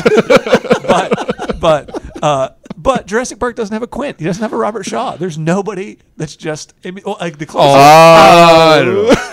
but but uh, but Jurassic Park doesn't have a Quint. He doesn't have a Robert Shaw. There's nobody that's just. I mean, well, like the closest.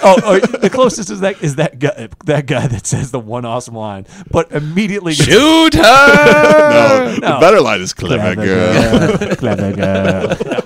oh, oh, the closest is that is that guy that guy that says the one awesome line, but immediately gets Shoot her! no, the better line is clever, girl. clever girl. yeah,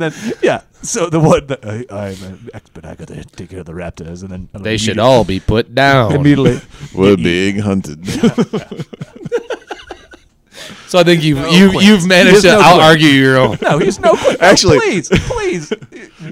and then yeah. So the one that I, I'm an expert. I got to take care of the raptors, and then They should all be put down. immediately. We're being hunted. So I think you've No you, Quint. you've managed has to no out Quint. argue your own. No, he's no Quint. No, Actually- please, please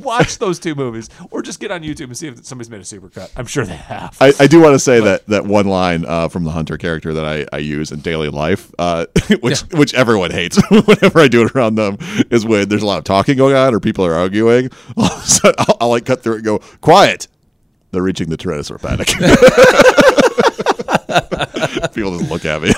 watch those two movies, or just get on YouTube and see if somebody's made a supercut. I'm sure they have. I, I do want to say that that one line uh, from the Hunter character that I, I use in daily life, uh, which which everyone hates whenever I do it around them, is when there's a lot of talking going on or people are arguing. All of a sudden, I'll, I'll like cut through it and go, "Quiet." They're reaching the Tyrannosaurus panic. people just look at me.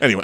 anyway,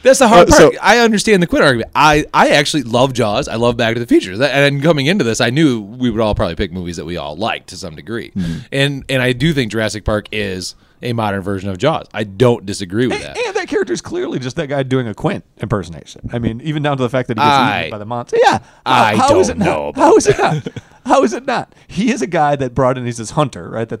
That's the hard Uh, part. so- I understand the Quint argument. I, I actually love Jaws. I love Back to the Future. And coming into this, I knew we would all probably pick movies that we all liked to some degree. Mm-hmm. And and I do think Jurassic Park is a modern version of Jaws. I don't disagree with that. And that character is clearly just that guy doing a Quint impersonation. I mean, even down to the fact that he gets I- eaten by the monster. Yeah, I how don't it know about How is it not? How is it not? He is a guy that brought in. He's this hunter, right? That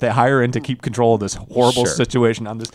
they hire in to hmm. keep control of this horrible Sure. situation. On this,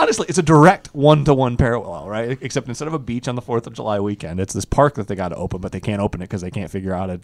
honestly, it's a direct one-to-one parallel, right? Except instead of a beach on the Fourth of July weekend, it's this park that they got to open, but they can't open it because they can't figure out how to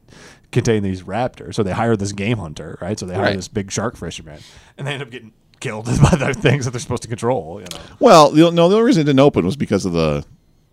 contain these raptors. So they hire this game hunter, right? So they hire Right. this big shark fisherman, and they end up getting killed by the things that they're supposed to control. You know. Well, the, no, the only reason it didn't open was because of the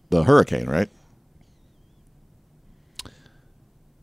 the hurricane, right?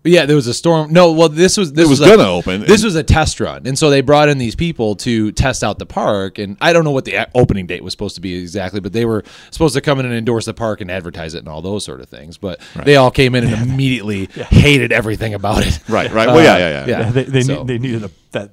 Yeah, there was a storm. No, well, this was this It was a- gonna open. This was a test run, and so they brought in these people to test out the park. And I don't know what the opening date was supposed to be exactly, but they were supposed to come in and endorse the park and advertise it and all those sort of things. But they all came in and immediately hated everything about it. Right, right. Well, yeah, yeah, yeah. yeah. Yeah, they they, So- need, they needed a, that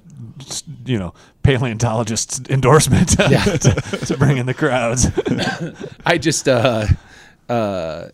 you know paleontologist endorsement to, to, to bring in the crowds. I just, uh, uh,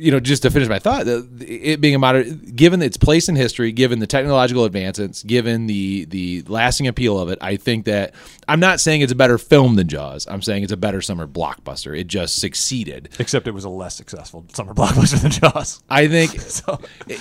you know, just to finish my thought, it being a modern, given its place in history, given the technological advancements, given the the lasting appeal of it, I think that I'm not saying it's a better film than Jaws. I'm saying it's a better summer blockbuster. It just succeeded. Except it was a less successful summer blockbuster than Jaws. I think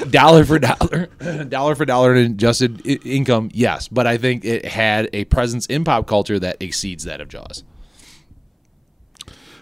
dollar for dollar, dollar for dollar in adjusted income, yes, but I think it had a presence in pop culture that exceeds that of Jaws.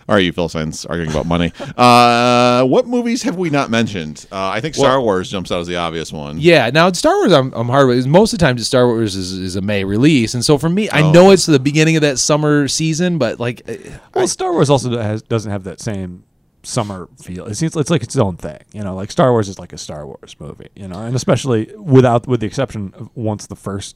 All right, you Philistines arguing about money. Uh, what movies have we not mentioned? Uh, I think Star Wars jumps out as the obvious one. Yeah, now Star Wars, I'm, I'm hard with. Most of the time, Star Wars is, is a May release, and so for me, I Oh. know it's the beginning of that summer season, but like, uh, Well, Star Wars also has, doesn't have that same summer feel. It seems it's like its own thing. You know, like Star Wars is like a Star Wars movie. You know, and especially without with the exception of once the first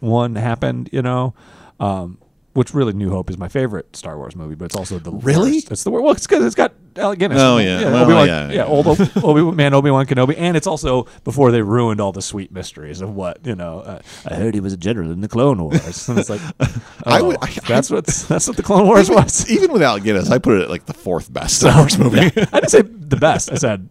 one happened. You know. Um, which really, New Hope is my favorite Star Wars movie, but it's also the Really? worst. It's the worst. Well, it's because it's got Alec Guinness. Oh, yeah. Well, Obi-Wan, yeah, yeah, yeah. old Obi Man, Obi Wan Kenobi, and it's also before they ruined all the sweet mysteries of what you know. Uh, I heard he was a general in the Clone Wars, and it's like, oh, I would- I- that's what that's what the Clone Wars was. Even with Alec Guinness, I put it at like the fourth best Star Wars movie. I didn't say the best. I said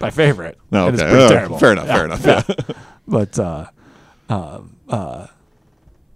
my favorite. No, and it's pretty Oh, terrible. fair enough, Yeah, fair enough. Yeah. But uh, um, uh,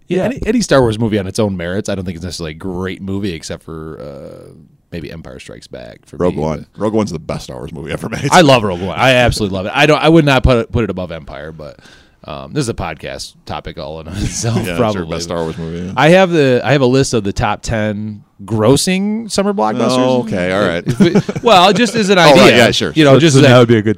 yeah, Yeah. Any, any Star Wars movie on its own merits, I don't think it's necessarily a great movie, except for uh, maybe Empire Strikes Back. For Rogue me. One. Rogue One's the best Star Wars movie ever made. I love Rogue One. I absolutely love it. I don't. I would not put it, put it above Empire, but um, this is a podcast topic all in itself. yeah, it's probably your best Star Wars movie. yeah. I have the I have a list of the top ten grossing summer blockbusters. Oh, okay, all right. We- well, just as an Oh, idea, right, yeah, sure, You know, so, just so as a- would be a good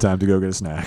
time to go get a snack.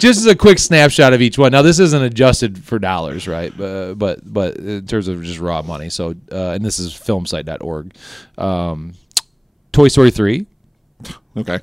Just as a quick snapshot of each one. Now, this isn't adjusted for dollars, right? Uh, but but in terms of just raw money. So, uh, and this is filmsite.org. Um, Toy Story three, Okay.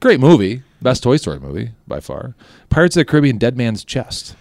great movie, best Toy Story movie by far. Pirates of the Caribbean, Dead Man's Chest.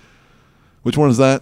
Which one is that?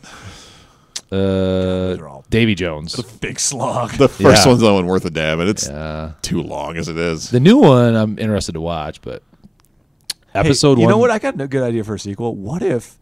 Uh, are all- Davy Jones. The big slog. The first Yeah. one's the one worth a damn, and it's Uh, too long as it is. the new one, I'm interested to watch, but Hey, episode you one. know what? I got a good idea for a sequel. What if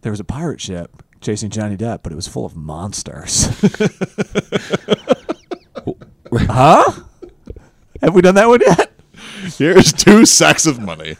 there was a pirate ship chasing Johnny Depp, but it was full of monsters? huh? Have we done that one yet? Here's two sacks of money.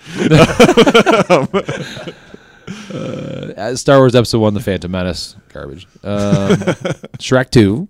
Uh, Star Wars Episode One: The Phantom Menace, garbage. Um, Shrek Two.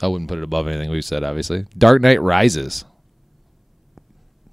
I wouldn't put it above anything we've said. Obviously, Dark Knight Rises.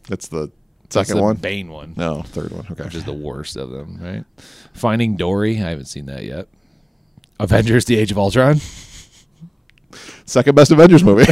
That's the That's second one. Bane one, No, third one. Okay. which is the worst of them. Right? Finding Dory. I haven't seen that yet. Avengers: The Age of Ultron. Second best Avengers movie.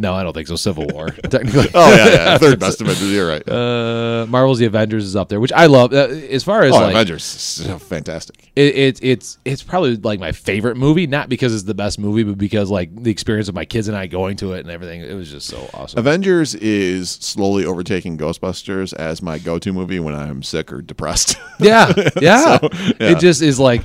No, I don't think so. Civil War, technically. oh yeah, yeah. Third best Avengers. You're right. Uh, Marvel's The Avengers is up there, which I love. Uh, as far as oh, like, Avengers, so fantastic. it, it, it's it's probably like my favorite movie, not because it's the best movie, but because like the experience of my kids and I going to it and everything. It was just so awesome. Avengers is slowly overtaking Ghostbusters as my go-to movie when I'm sick or depressed. Yeah, yeah. So, yeah. It just is like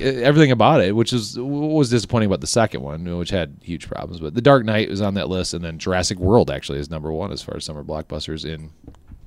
everything about it, which is what was disappointing about the second one, which had huge problems. But The Dark Knight was on that list, and then Jurassic World actually is number one as far as summer blockbusters in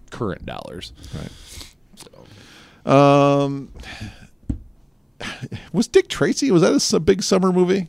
current dollars. Right. So. Um, was Dick Tracy? Was that a big summer movie?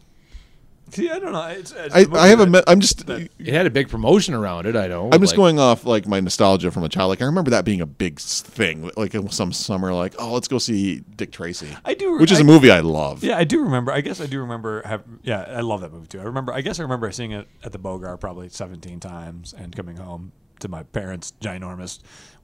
See, I don't know. It's, it's I, I have a. movie me- I'm just. It had a big promotion around it. I know. I'm just like- going off like my nostalgia from a child. Like I remember that being a big thing. Like some summer, like oh, let's go see Dick Tracy. I do- which is I- a movie I love. Yeah, I do remember. I guess I do remember. Have yeah, I love that movie too. I remember. I guess I remember seeing it at the Bogart probably 17 times and coming home to my parents' ginormous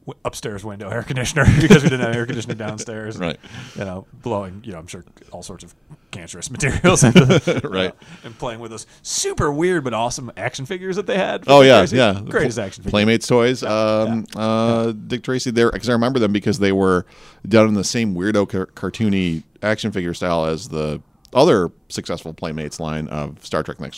w- upstairs window air conditioner because we didn't have air conditioning downstairs. Right. You know, blowing. You know, I'm sure all sorts of cancerous materials into the, Right. and playing with those super weird but awesome action figures that they had. Oh yeah, Tracy. yeah. Greatest action figure. Playmates toys. Um, uh, Dick Tracy. There because I remember them because they were done in the same weirdo car- cartoony action figure style as the other successful Playmates line of Star Trek Next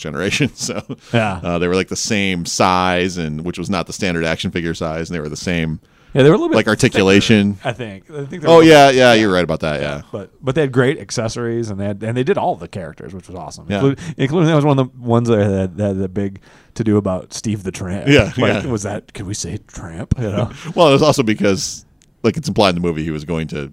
Generation. So Yeah. uh, they were like the same size and which was not the standard action figure size, and they were the same. Yeah, they were a little bit Like articulation. thicker, I think. I think. Oh yeah, yeah, you're right about that. Yeah. but but they had great accessories and they had and they did all the characters, which was awesome. Yeah. Including, including that was one of the ones that had, that had the big to do about Steve the Tramp. Yeah, like, yeah. Was that? Could we say tramp? You know. Well, it was also because, like, it's implied in the movie he was going to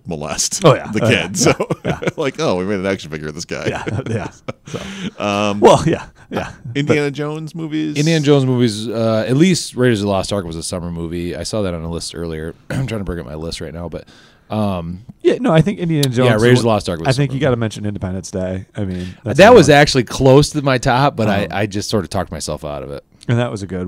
molest Oh, yeah. the Oh, kid. yeah. So, like, oh, we made an action figure of this guy. yeah, yeah. So, Um, well, yeah, yeah. Indiana Jones movies. Indiana Jones movies, uh, at least Raiders of the Lost Ark was a summer movie. I saw that on a list earlier. I'm trying to bring up my list right now, but um, Yeah, no, I think Indiana Jones. Yeah, Raiders of the Lost Ark was I think you got to mention Independence Day. I mean, that's that the was one. actually close to my top, but Uh-huh. I, I just sort of talked myself out of it. and that was a good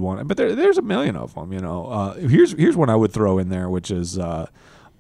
one. But there, there's a million of them. You know, uh, here's here's one I would throw in there, which is. Uh,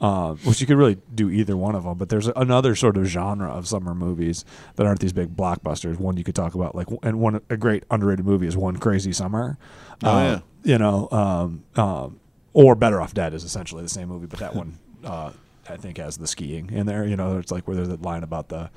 uh, which you could really do either one of them, but there's another sort of genre of summer movies that aren't these big blockbusters. One you could talk about, like, and one a great underrated movie is One Crazy Summer. Oh, Uh, yeah. you know, um, um, or Better Off Dead is essentially the same movie, but that one uh, I think has the skiing in there. You know, it's like where there's that line about the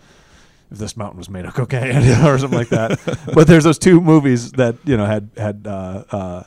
if this mountain was made of cocaine or something like that. but there's those two movies that you know had had uh, uh,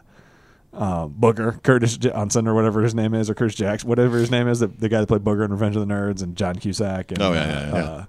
uh, Booger Curtis Johnson or whatever his name is, or Curtis Jackson, whatever his name is, the, the guy that played Booger in Revenge of the Nerds, and John Cusack. And, Oh, yeah, yeah, yeah. Uh,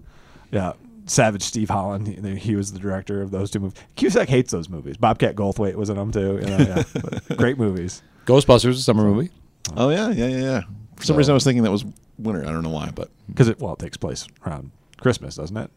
yeah. Savage Steve Holland, he, he was the director of those two movies. Cusack hates those movies. Bobcat Goldthwait was in them too. You know, yeah. Great movies. Ghostbusters, a summer movie. Oh yeah, yeah, yeah, yeah. For some So- reason, I was thinking that was winter. I don't know why, but Because it well, it takes place around Christmas, doesn't it?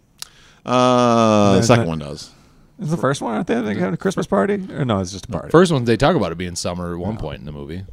uh, the second that- one does. Is the first one? Aren't they having a Christmas party? Or no, it's just a party. First one, they talk about it being summer at one point in the movie.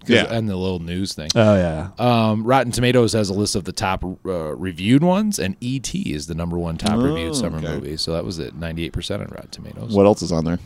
'Cause- Yeah. And the little news thing. Oh yeah. Um, Rotten Tomatoes has a list of the top uh, reviewed ones, and E.T. is the number one top Oh, reviewed summer okay. movie. So that was at 98% on Rotten Tomatoes. What else is on there?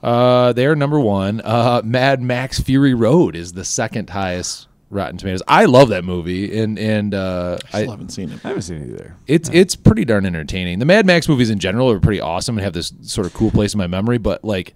Uh, they are number one. Uh, Mad Max Fury Road is the second highest Rotten Tomatoes. I love that movie, and and uh, I still I, haven't seen it. I haven't seen it either. it's it's pretty darn entertaining. The Mad Max movies in general are pretty awesome and have this sort of cool place in my memory. But like,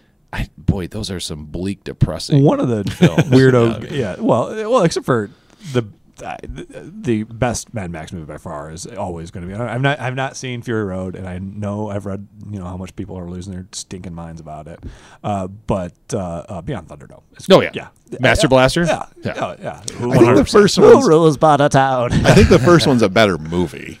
I, boy, those are some bleak, depressing. One of the films. weirdo. Yeah. Yeah. Well, well, except for the. The best Mad Max movie by far is always going to be. I've not, I've not seen Fury Road, and I know I've read, you know, how much people are losing their stinking minds about it. Uh, but uh, uh, Beyond Thunderdome. Is Oh, yeah. yeah, Master yeah, Blaster? Yeah, Yeah. yeah, yeah. I think the first Who one's. rules Bartertown? I think the first one's a better movie.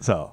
So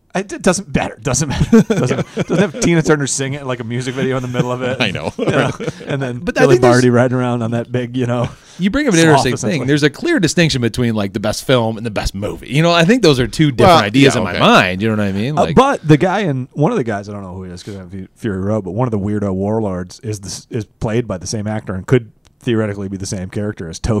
it doesn't matter. Doesn't matter. Doesn't, doesn't have Tina Turner sing it like a music video in the middle of it. I know. You know? And then But I Billy think there's- Barty riding around on that big, you know. You bring up an interesting thing. There's a clear distinction between like the best film and the best movie. You know, I think those are two different Well, ideas yeah, in okay. my mind. You know what I mean? Uh, but the guy in one of the guys, I don't know who he is because I have Fury Road, but one of the weirdo warlords is this, is played by the same actor and could theoretically be the same character as Toe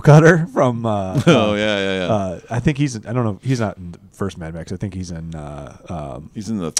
Cutter from. Uh, Oh yeah, yeah, yeah. Uh, I think he's. I don't know. He's not in the first Mad Max. I think he's in. Uh, um, He's in the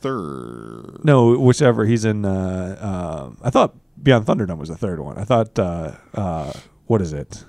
third. No, whichever he's in. Uh, um I thought Beyond Thunderdome was the third one. I thought. Uh, uh, what is it?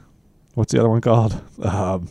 What's the other one called? Um,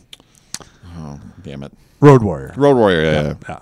Oh, damn it. Road Warrior. Road Warrior. Yeah, yeah. Yeah.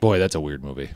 boy, that's a weird movie.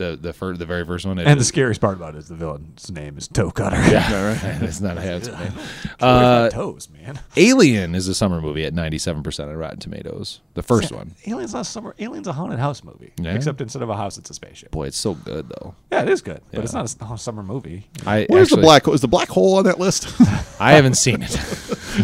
So, The the fir- the very first one. it and the scariest part about it is the villain's name is Toe Cutter. yeah, it's not a handsome name. uh, toes, man. Alien is a summer movie at 97% on Rotten Tomatoes. The first one. Alien's not summer. Alien's a haunted house movie. Yeah. Except instead of a house, it's a spaceship. Boy, it's so good though. Yeah, it is good, but it's not a summer movie. I Where's actually, the black? Is the black hole on that list? I haven't seen it.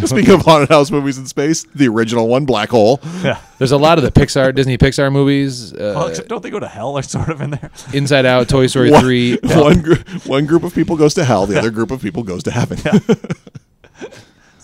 Speaking of haunted house movies in space, the original one, Black Hole. Yeah. There's a lot of the Pixar, Disney Pixar movies. Well, Uh, except don't they go to hell? They're sort of in there. Inside Out, Toy Story One, 3. one, gr- one group of people goes to hell, the other group of people goes to heaven.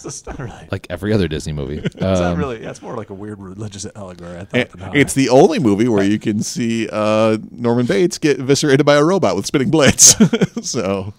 It's not really. like every other Disney movie. It's not Um, really. Yeah, it's more like a weird religious allegory. I thought. And it's the only movie where you can see uh, Norman Bates get eviscerated by a robot with spinning blades. so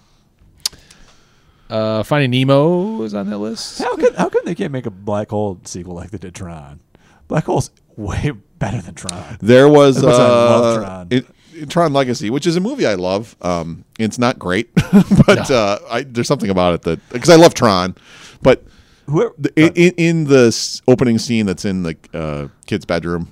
uh, Finding Nemo is on that list. how come how come they can't make a black hole sequel like they did Tron? Black hole's way better than Tron. there was As much as I love uh, Tron. in- in Tron Legacy, which is a movie I love. Um, it's not great, but uh, I, there's something about it that because I love Tron, but Whoever, the, in, in- in the s- opening scene that's in the uh, kid's bedroom,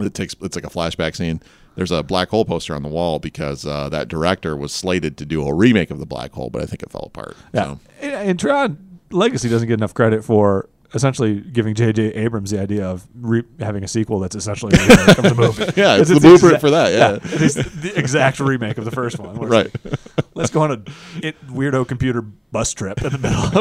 it takes it's like a flashback scene. There's a black hole poster on the wall because uh, that director was slated to do a remake of the black hole, but I think it fell apart. yeah, So. and, and Tron Legacy doesn't get enough credit for essentially giving J.J. Abrams the idea of re- having a sequel that's essentially a remake of the movie. Yeah, it's the blueprint for that, yeah. it is the exact remake of the first one. Right. like, Let's go on a it, weirdo computer bus trip in the middle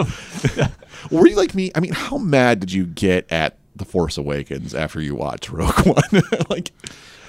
of. Were you like me? I mean, how mad did you get at The Force Awakens after you watched Rogue One? like,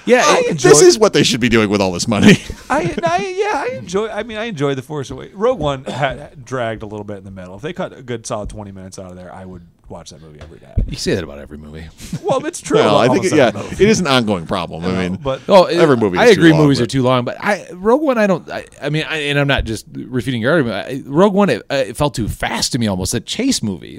Yeah, I enjoy- this is what they should be doing with all this money. I, I yeah, I enjoy. I mean, I enjoy the Force Awakens. Rogue One had dragged a little bit in the middle. If they cut a good solid twenty minutes out of there, I would watch that movie every day. you say that about every movie. Well, it's true. well, I think, it, yeah, movie. it is an ongoing problem. I mean, but Oh, Every movie I is too agree. long, movies but- are too long, but I Rogue One. I don't. I, I mean, I, and I'm not just refuting your argument. I, Rogue One, it, it felt too fast to me. Almost a chase movie.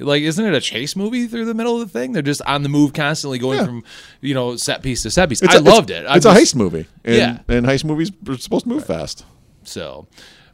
Like, isn't it a chase movie through the middle of the thing? They're just on the move, constantly going Yeah. from you know set piece to set piece. it's I a- it's- loved it. I'm It's a heist movie. And, Yeah. and heist movies are supposed to move fast. So,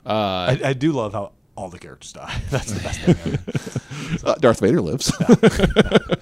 uh, I, I do love how all the characters die. That's the best thing. Ever. Uh, Darth Vader lives.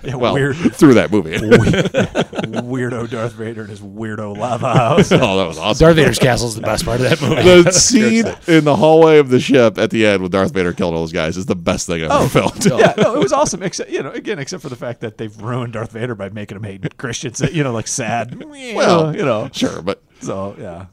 Yeah, well, weird, through that movie. weirdo Darth Vader and his weirdo lava house. oh, that was awesome. Darth Vader's castle is the best part of that movie. the scene in the hallway of the ship at the end with Darth Vader killing all those guys is the best thing I've ever felt. yeah, no, it was awesome. Except you know, again, except for the fact that they've ruined Darth Vader by making him hate Christians. You know, like sad. Well, you know, Sure, but So yeah,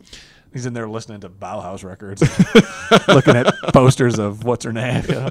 he's in there listening to Bauhaus records, looking at posters of what's her name. You know?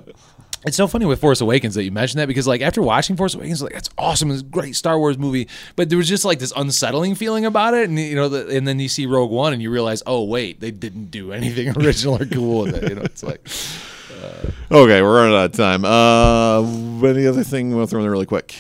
It's so funny with Force Awakens that you mentioned that because like after watching Force Awakens, like that's awesome, it's a great Star Wars movie, but there was just like this unsettling feeling about it, and you know, the, and then you see Rogue One and you realize, oh wait, they didn't do anything original or cool with it. You know, it's like okay, we're running out of time. Uh, any other thing we'll throw in there really quick?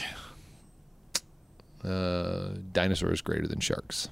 uh, dinosaurs greater than sharks.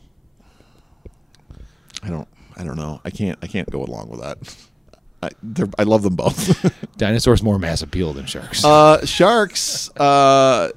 I don't. I don't know. I can't. I can't go along with that. I, they're- I love them both. Dinosaurs more mass appeal than sharks. uh, sharks uh,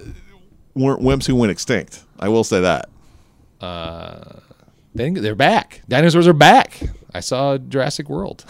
weren't wimps who went extinct. I will say that. they, they're back. Dinosaurs are back. I saw Jurassic World.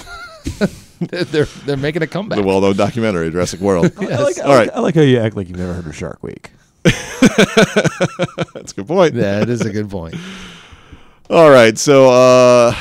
they're they're making a comeback. The well-known documentary Jurassic World. I, like, I, All like, right. I like how you act like you've never heard of Shark Week. That's a good point. that is a good point. All right. So uh,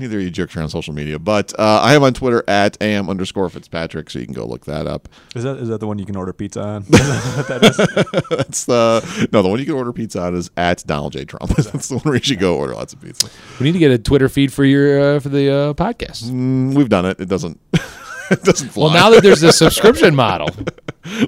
neither of you jerks are on social media, but uh, I am on Twitter at am underscore Fitzpatrick, so you can go look that up. Is that is that the one you can order pizza on? That that is? That's the no. The one you can order pizza on is at Donald J Trump. That's the one where you should go order lots of pizza. We need to get a Twitter feed for your uh, for the uh, podcast. Mm, we've done it. It doesn't. it doesn't fly. Well, now that there's a subscription model,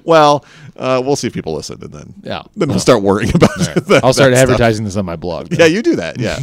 well, uh, we'll see if people listen, and then Yeah. then we'll start worrying about it. that- I'll start that stuff. advertising this on my blog. Yeah, you do that. Yeah.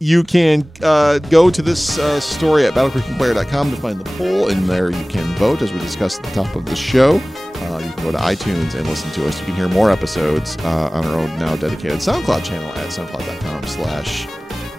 You can uh, go to this uh, story at battlecreekplayer.com to find the poll, and there you can vote as we discussed at the top of the show. Uh, you can go to iTunes and listen to us. You can hear more episodes uh, on our own now dedicated SoundCloud channel at soundcloud.com slash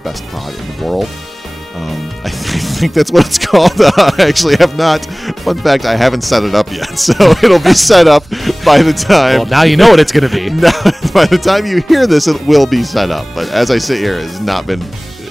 best pod in the world. Um, I think that's what it's called. Uh, I actually have not. Fun fact: I haven't set it up yet, so it'll be set up by the time. Well, now you know what it's going to be. Now, by the time you hear this, it will be set up. But as I sit here, it has not been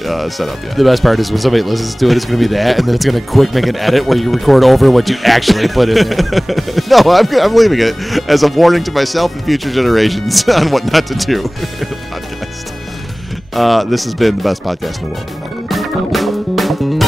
uh, set up yet. The best part is when somebody listens to it, it's going to be that, and then it's going to quick make an edit where you record over what you actually put in there. no, I'm, I'm leaving it as a warning to myself and future generations on what not to do in the podcast. Uh, this has been the best podcast in the world.